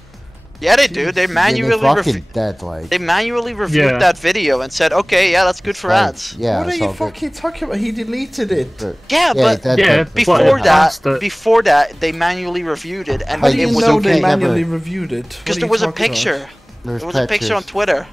Yeah, they do. They manually, they're fucking dead, like. they manually reviewed Yeah. that video and said, okay, yeah, that's good for like, ads. Yeah, what are you all good. fucking talking about? He deleted it. But- Yeah, Yeah, but that- Yeah, that- but before it that, before that, they manually reviewed it, and How But do it you was know okay they never- manually reviewed it? because there was a picture. There's There was a picture on. Twitter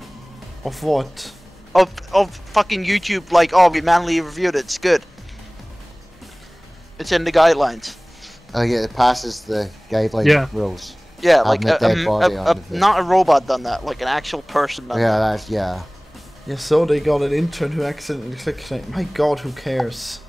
Of what? of of fucking YouTube, like, oh, we manually reviewed it. It's good. It's in the guidelines. Oh yeah, it passes the guideline Yeah. rules. Yeah, like a a, a- a- on a- the video. not a robot done that, like an actual person done Yeah, that. that's yeah. Yeah, so they got an intern who accidentally clicked it. My god, who cares?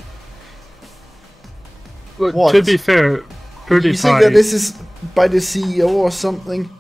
Look, What? To be fair, PewDiePie. You think that this is by the CEO or something?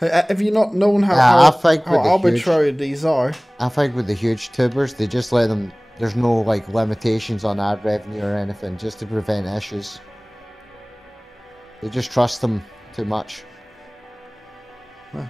Have you not known how, Yeah, I how, think how with the huge- arbitrary these are? I think with the huge tubers, they just let them. There's no like limitations on ad revenue or anything, just to prevent issues. They just trust them too much.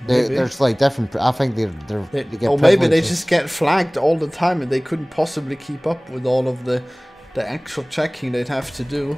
They, there's like different. I think they're they're. They- they get or maybe they just get flagged all the time and they couldn't possibly keep up with all of the the actual checking they'd have to do.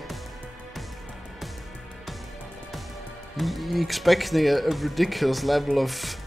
You, you expecting a, a ridiculous level of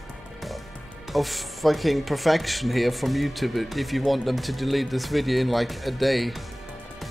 of fucking perfection here from YouTube if you want them to delete this video in like a day.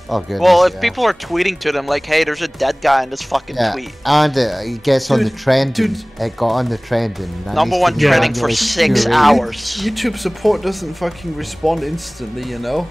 Oh goodness. Well, if yeah. people are tweeting to them like, "Hey, there's a dead guy in this fucking Yeah, tweet," and uh, it gets on the Dude, trending. dude. It got on the trending. That number one be trending for six curated. hours. YouTube support doesn't fucking respond instantly, you know.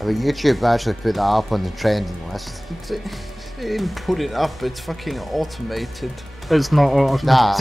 I mean, YouTube actually put that up on the trending list. They, they didn't put it up. It's fucking automated. It's not automated. Nah.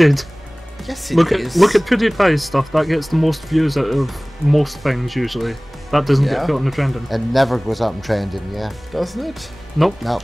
Yes, it Look is. at look at PewDiePie's stuff. That gets the most views out of most things usually. That doesn't Yeah. get put on the trending. It never goes up in trending. Yeah. doesn't it? Nope. No.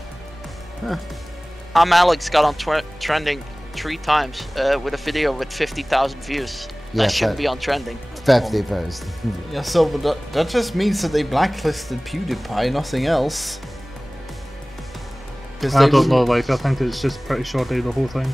I'm Alex got on tw- trending three times uh, with a video with 50,000 views. Yeah, that shouldn't be on trending. Fifty views. Yeah, so but that, that just means that they blacklisted PewDiePie, nothing else. I don't know. wouldn't- Like I think it's just pretty shoddy the whole thing.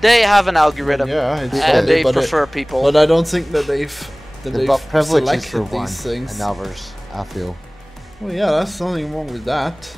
They have an algorithm, Yeah, it's and funny, they but, it- prefer people. but I don't think that they've that They've they've got privileges selected for one these things. and others. I feel. Well, yeah, that's nothing wrong with that.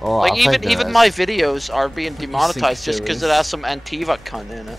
Oh, like I even think there even is. my videos are being demonetized just because it has some Antiva cunt in it.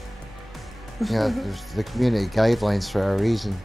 Yeah, there's the community guidelines for a reason.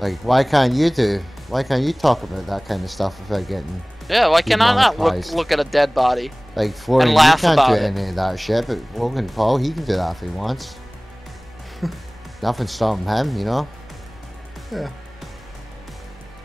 Like, why can't you do? Why can't you talk about that kind of stuff without getting Yeah, why can I not look look at a dead body? like Florian? You laugh can't about do it. any of that shit, but Logan Paul, he can do that if he wants. Nothing stopping him, you know. Yeah.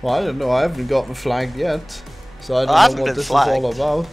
Well, I don't know. I haven't gotten flagged yet, so I don't I know what been this is all about.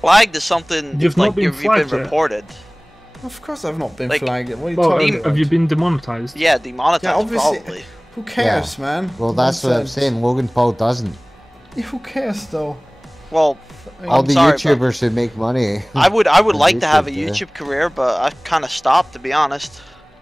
Flagged is something You've like not been you've, you've been reported. Of course, I've not been Like- flagged. What are you Well, talking have, about? have you been demonetized? Yeah, demonetized Yeah, obviously. probably. Who cares, man? Well, that's what I'm saying. Logan Paul doesn't. Yeah, Who cares though? Well, All I'm the sorry, YouTubers who make money. I would I would on like to have a YouTube, yeah. YouTube career, but I kind of stopped to be honest.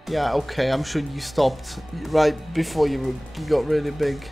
Yeah, okay. I'm sure you stopped right before you were, you got really big.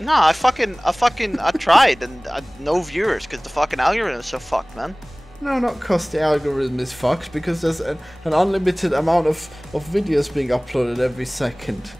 No, I fucking I fucking I tried and I, no viewers because the fucking algorithm is so fucked, man. No, not because the algorithm is fucked, because there's an, an unlimited amount of, of videos being uploaded every second.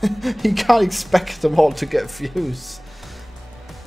you can't expect them all to get views.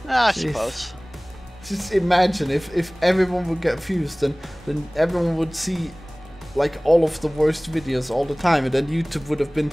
Ah, I Jeez. suppose. Just imagine if, if everyone would get views, then, then everyone would see like all of the worst videos all the time, and then YouTube would have been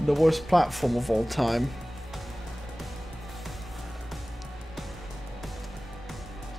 the worst platform of all time.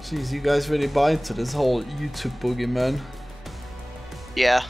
Jeez, you guys really buy into this whole YouTube boogeyman. Yeah.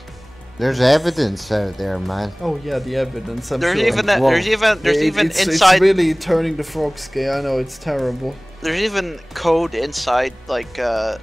There's evidence out there, man. Oh yeah, the evidence. I'm There's sure. even that. There's even there's It- even it's, inside. It's really turning the frogs gay. I know it's terrible. There's even code inside like uh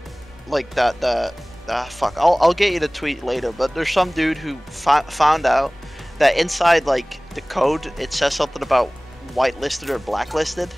like that that ah fuck. I'll I'll get you the tweet later. But there's some dude who fo- found out that inside like the code it says something about whitelisted or blacklisted.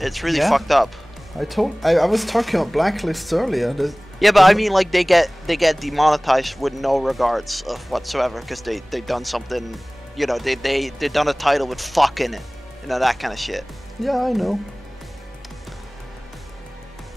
It's really Yeah. fucked up. I told. I, I was talking about blacklists earlier. There's, Yeah, but I mean, like they get they get demonetized with no regards of whatsoever because they they done something, you know, they they they done a title with fuck in it, you know that kind of shit. yeah, I know.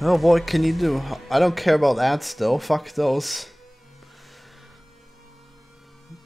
Oh, what can you do? I don't care about ads though. Fuck those.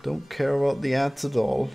Don't care about the ads at all.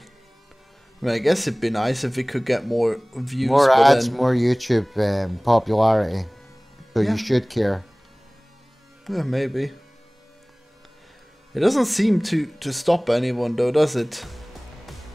I mean, I guess it'd be nice if we could get more views. More but ads, then- more YouTube um, popularity. So Yeah. you should care. Yeah, maybe. It doesn't seem to to stop anyone though, does it?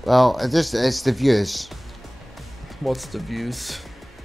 Well, it just it's the views. What's the views?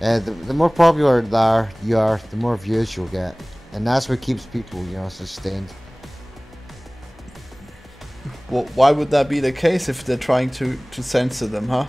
Uh, the, the more popular they are, you are, the more views you'll get, and that's what keeps people, you know, sustained. Well, why would that be the case if they're trying to to censor them, huh?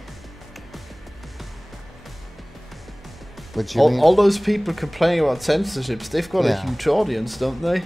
What you All, mean? all those people complaining about censorships, they've got a huge audience, don't they?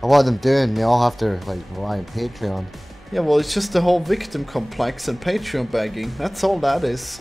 And what them doing? They all have to like rely on Patreon. Yeah, well, it's just the whole victim complex and Patreon begging. That's all that is.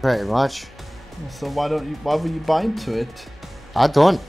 Pretty much. So why don't you? Why would you buy into it? I don't.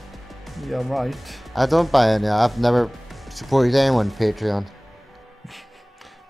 Yeah, right. I don't buy any. I've never supported anyone Patreon.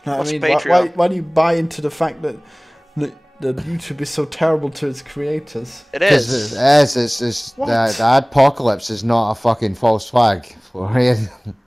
No, What's I mean, why, why, Patreon? why do you buy into the fact that that, that YouTube is so terrible to its creators? It Because is. it is, it's, it's, What? the, the adpocalypse is not a fucking false flag for it.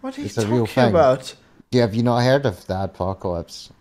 What are you It's a talking real thing. about? Yeah, Have you not heard of the adpocalypse?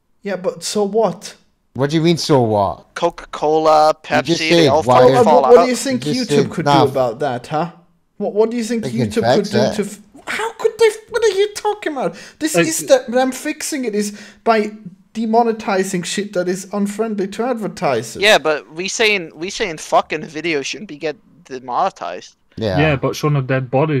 Yeah, but so what? What do you mean, so what? Coca-Cola, Pepsi, said they all why- fucking fall what, what do you think You YouTube said could nah. do about that, huh? What What do you think They YouTube could do it. to? F- How could they? What are you talking about? This Like- is the them fixing it is by demonetizing shit that is unfriendly to advertisers. Yeah, but we saying we saying fucking video shouldn't be get demonetized. Yeah. Yeah, but showing a dead body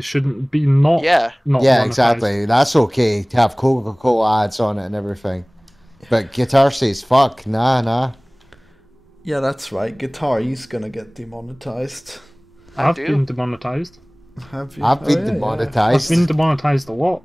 shouldn't be not. Yeah. Not yeah, monetized. exactly. That's okay to have Coca Cola ads on it and everything. But guitar says fuck, nah, nah. Yeah, that's right. Guitar, he's gonna get demonetized. I've do. been demonetized. Have you? I've Oh, been yeah, yeah. I've been demonetized a lot.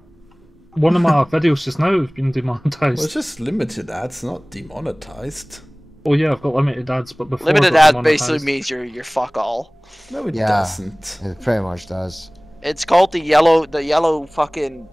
One of my videos just now has been Well, demonetized. it's just limited ads, not demonetized. Oh yeah, I've got limited ads, but before Limited I got ad basically means you're you're fuck all. No, it Yeah. doesn't. It pretty much does. It's called the yellow the yellow fucking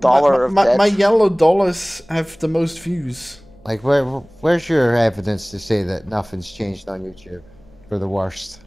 dollar my, of my, debt. my yellow dollars have the most views. Like, where, where's your evidence to say that nothing's changed on YouTube for the worst?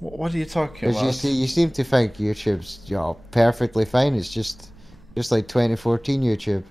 What, what are you talking Because about? you see, you seem to think YouTube's you know perfectly fine. It's just, just like 2014 YouTube.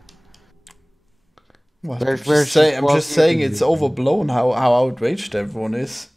What, Where's- I'm where's just, say, I'm just saying it's the- overblown how, how outraged everyone is.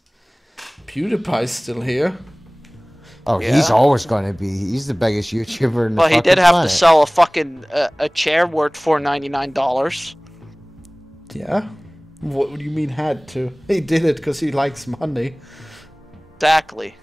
PewDiePie's still here. Oh, he's always gonna be. He's the biggest YouTuber in the But he did have planet. to sell a fucking uh, a chair worth four ninety nine dollars. Yeah? What do you mean had to? He did it because he likes money. Exactly.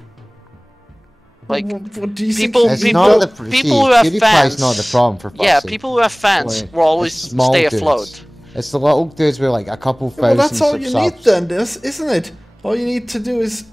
Like what, what do you people- think? It's people- the people see, who have PewDiePie's fans- not the problem for yeah, sake. people who have fans Like, will always stay dudes. afloat. It's the little dudes with like a couple well, thousand that's all you need then, this, isn't it? All you need to do is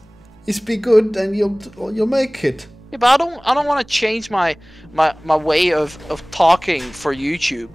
is be good and you'll you'll make it. Yeah, but I don't I don't want to change my my my way of of talking for YouTube.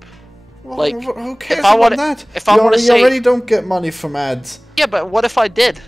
Well, Like, who cares I about wanna- that? if I you, wanna say- you already don't get money from ads. Yeah, but what if I did?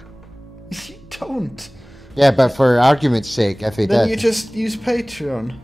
You don't. Yeah, but for argument's sake, if he Then did, you just use Patreon.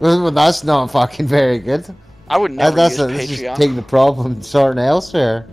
well, well, that's not fucking very good. I would That, never that's, use a, that's just Patreon. taking the problem and sorting elsewhere.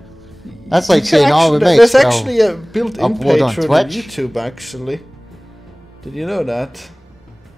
That's like You can saying, "Oh, we actually- There's so actually a built-in upload on Patreon. YouTube. Actually, did you know that?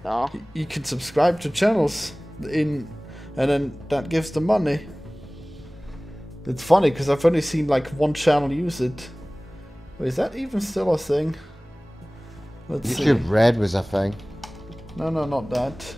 No. you can subscribe to channels in and then that gives the money it's funny because i've only seen like one channel use it Wait, is that even still a thing let's see YouTube Red was a thing. no no not that Let-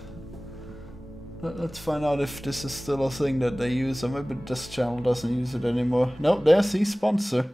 let's find out if this is still a thing that they use or maybe this channel doesn't use it anymore nope there's the sponsor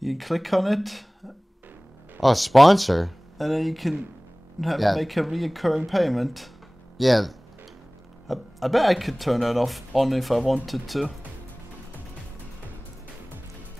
you click on it Oh, sponsor. and then you can have, Yeah. make a reoccurring payment Yeah, I, I bet I could turn that off on if I wanted to.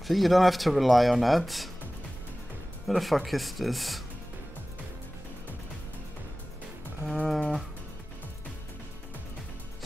See, you don't have to rely on that. Where the fuck is this? Uh,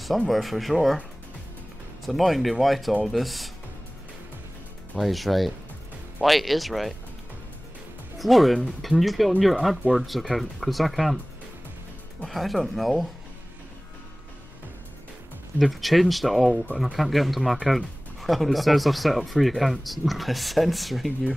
somewhere for sure. It's annoyingly white all this. well, he's right. White is right. Florian, can you get on your AdWords account? Because I can't. I don't know. They've changed it all, and I can't get into my account. Oh, It no. says I've set up three accounts. They're censoring you.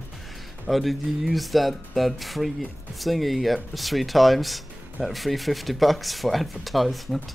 Oh, did you use that that free thingy uh, three times? That free fifty bucks for advertisement.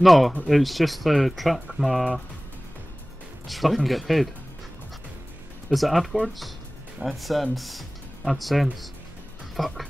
No, it's just to track my stuff and get paid. Is it AdWords? AdSense. AdSense. Fuck.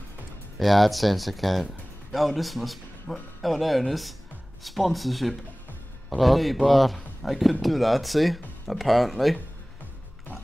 Yeah, AdSense account. Oh, this must. what- Oh, there it is. Sponsorship. Hello, Enable. what? I could do that. See, apparently. I-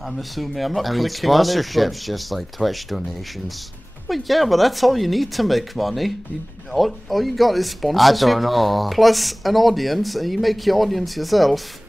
I'm assuming I'm not I mean, clicking on it. sponsorship's But, just like Twitch donations. Well, yeah, but that's all you need to make money. You, all, all you got is I sponsorship don't know. plus an audience, and you make your audience yourself.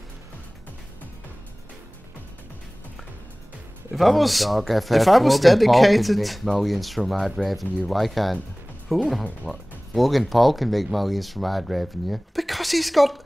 If I Oh, was dog, if, if I was Logan Paul can dedicated- make millions from ad revenue, why can't who? what? Logan Paul can make millions from ad revenue? Because he's got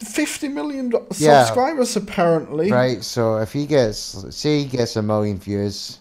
50 million Yeah. subscribers apparently. Right, so if he gets, say he gets a million views,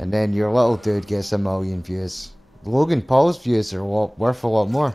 and then your little dude gets a million views, Logan Paul's views are a lot, worth a lot more.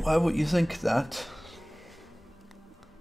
Why would you think that?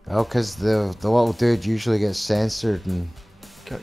Oh, because the the little dude usually gets censored and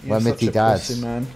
Limited ads. pussy, man.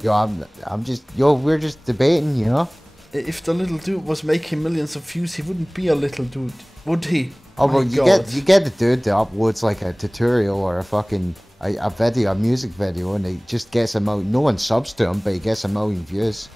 yo, I'm I'm just yo, we're just debating, you know. I- If the little dude was making millions of views, he wouldn't be a little dude, would he? Oh, My well, you God. get you get the dude that uploads like a tutorial or a fucking a, a video, a music video, and he just gets a million. No one subs to him, but he gets a million views.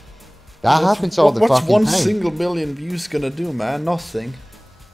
That What's- happens all what- the What's fucking one time. single million views gonna do, man? Nothing.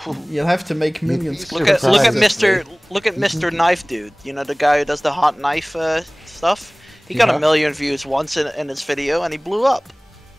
You'll have to make millions. Look at look at Mr. Look at Mr. Knife Dude. You know the guy who does the hot knife uh, stuff. He got Yeah. a million views once in, in his video, and he blew up.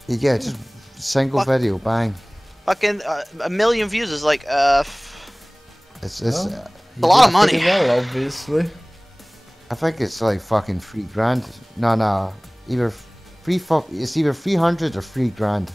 Yeah, just single Fuck. video, bang. Fucking uh, a million views is like uh. It's it's. Well. uh, a lot of money. pretty Well, obviously. I think it's like fucking three grand. No, no, either three. Fu- it's either three hundred or three grand.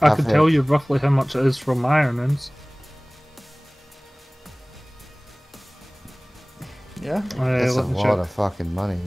I I've can tell you roughly how much it is from my earnings. Yeah. Uh, That's a lot check. of fucking money.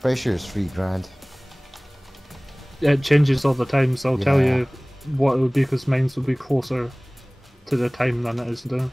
Pretty sure it's three grand. It changes all the time, so I'll tell you what it would be because mine's will be closer to the time than it is now.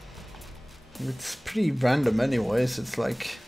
It's pretty random, anyways. It's like,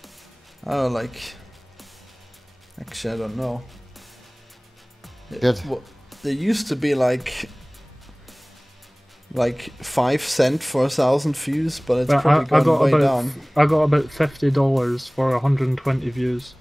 oh, like. Actually, I don't know. It- Good. wha- there used to be like. Like five cent for a thousand views, but it's But probably I gone got way about down. I got about fifty dollars for 120 views.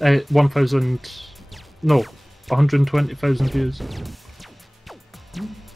Uh, 1,000, no, 120,000 views.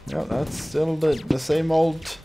Yeah, that's still the, the same old,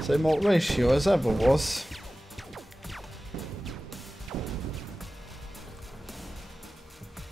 same old ratio as ever was.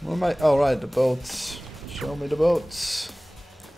Where am I? Oh right, the boats. Show me the boats.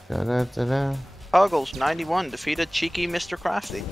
Da-da-da-da. Puggles 91 defeated cheeky Mr. Crafty.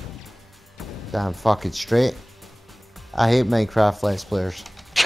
Damn fucking straight. I hate Minecraft Let's Players.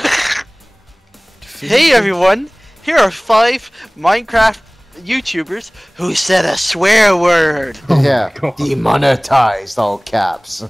Hey everyone! Here are five Minecraft YouTubers who said a swear word. yeah, oh demonetized all caps.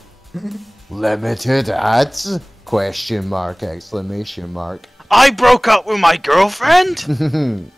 Limited ads? Question mark! Exclamation mark! I broke up with my girlfriend.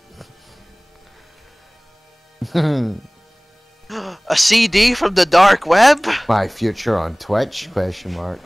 A CD from the dark web. My future on Twitch? Question mark.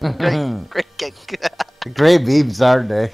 Great, great gig. Great memes, aren't they?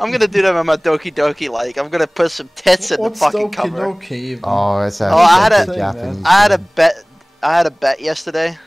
I'm gonna do them on my Doki Doki like. I'm gonna put some tits in the fucking Doki cover. Doki even? Oh, it's a Oh, I had such a- Japanese. I had a bet. I had a bet yesterday,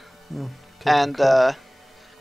and uh,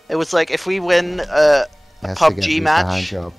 it was like if we win, uh, Has to get PUBG match. job.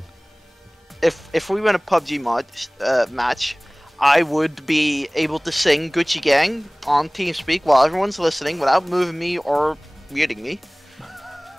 if if we win a PUBG mod uh, match, I would be able to sing Gucci Gang on TeamSpeak while everyone's listening without moving me or muting me.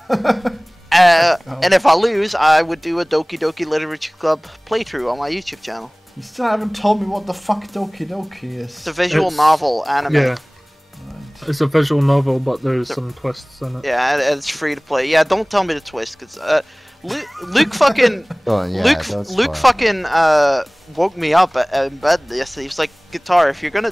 Uh, and if I lose, I would do a Doki Doki Literature Club playthrough on my YouTube channel. You still haven't told me what the fuck Doki Doki is. It's a visual It's- novel anime. Yeah, Yeah. Right. it's a visual novel, but there's So- some twists in it. Yeah, and it's free to play. Yeah, don't tell me the twist, cause uh, Luke, Luke fucking Oh, yeah, Luke Luke fine. fucking uh woke me up in bed yesterday. He's like, "Guitar, if you're gonna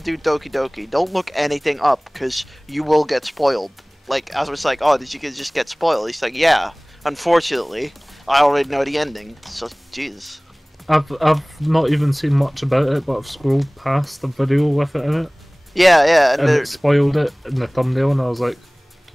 do Doki Doki, don't look anything up, cause you will get spoiled." Like I was like, "Oh, did you just get spoiled?" He's like, "Yeah, unfortunately, I already know the ending." So, Jesus. I've I've not even seen much about it, but I've scrolled past the video with it in it, Yeah, yeah, and and it spoiled it in the thumbnail, and I was like,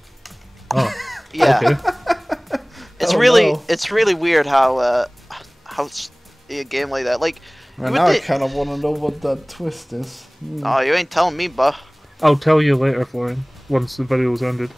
oh, yeah. okay. It's Oh, really no. it's really weird how uh how s- a game like that. Like, Right Would now I kind of want to know what that twist is. Hmm. oh, you ain't telling me, buh. I'll tell you later, Florian, once the video's ended.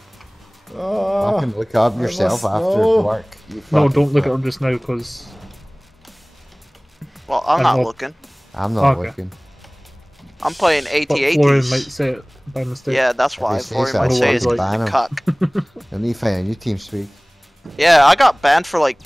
Ah, Fucking look it up yourself after know. work. you No, don't look at fuck. them just now, because Well, I'm I not hope- looking. I'm not Okay. looking. I'm playing but Florian might say it by mistake. Yeah, that's why. he says Florian that, might I'll say it's like ban the him. cuck. And you find you team speak. Yeah, I got banned for like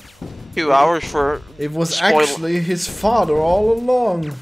two hours for. it was Spoil- actually his father all along.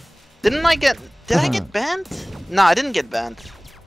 Didn't I get? Did I get banned? No, I didn't get banned.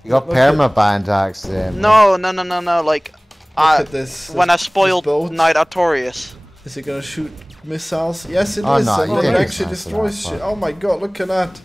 You got Look at- perma banned accident. No, no, no, no, no. Like, Uh, look I at this. when I spoiled boat. Knight Artorias. Is it gonna shoot missiles? Yes, it is. Oh, no, and you it actually destroys shit. Oh my god, look at that.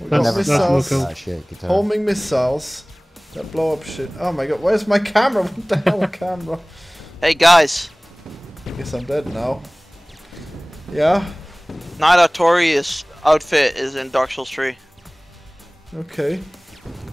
We got That's- Never missiles. local. that shit. Homing missiles. That blow up shit. Oh my god, where's my camera? What the hell, camera? Hey guys, I guess I'm dead now. Yeah? Knight Artorias outfit is in Dark Souls 3. Okay.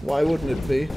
Why wouldn't it be?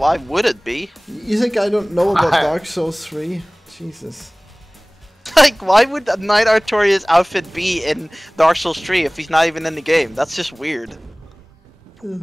Why would it be? You think I don't know about Dark Souls 3? Jesus. Like, why would Knight Artorias outfit be in Dark Souls 3 if he's not even in the game? That's just weird. Eh,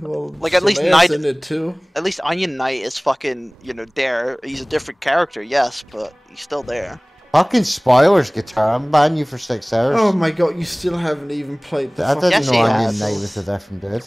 well, Like, at least Knight- in it too. At least Onion Knight is fucking, you know, there. He's a different character, yes, but he's still there. Fucking spoilers, guitar. I'm banning you for six hours. Oh my god, you still haven't even played the I fucking didn't Yes, know he Onion has. Knight was a different dude.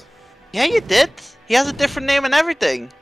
Yeah, you did. He has a different name and everything.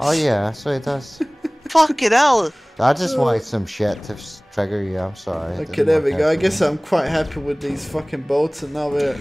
Oh yeah, so it does. Fucking hell. I just wanted some shit to trigger you. I'm sorry. it Okay, there we go. I guess me. I'm quite happy with these fucking boats, and now we're.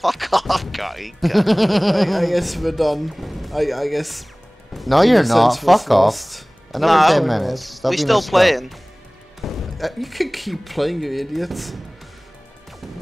Fuck off, guy. I, I guess we're done. I, I guess. No, you're not. was Fuck off. Another Nah. ten Oh my minutes. Stop we being still playing. Uh, you can keep playing, you idiots.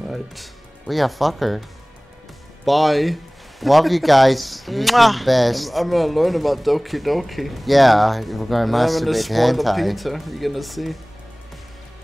Right. We a fucker. Bye. Love you guys. You Mwah. the I'm, best. I'm gonna learn about Doki Doki. Yeah, we're going to And I'm gonna masturbate spoil the hentai. Peter. You're gonna see.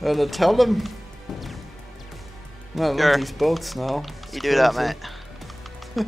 I'm gonna tell them. I love Sure. these boats now. It's You do that, mate.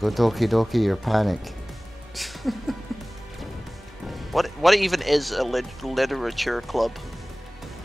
Go doki doki or panic. What what even is a lit- literature club?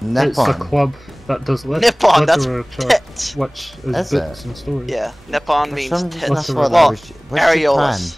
It's a club that does lit- Nippon, that's literature, Tits. which is Is books it? and stories. Yeah, Nippon For means some reason, tits. that's what Well, was. What's Japan? areolas.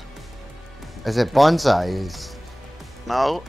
Is it bonsai? Is No.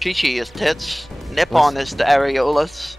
Chi-Chi is tits. Nippon is the areolas.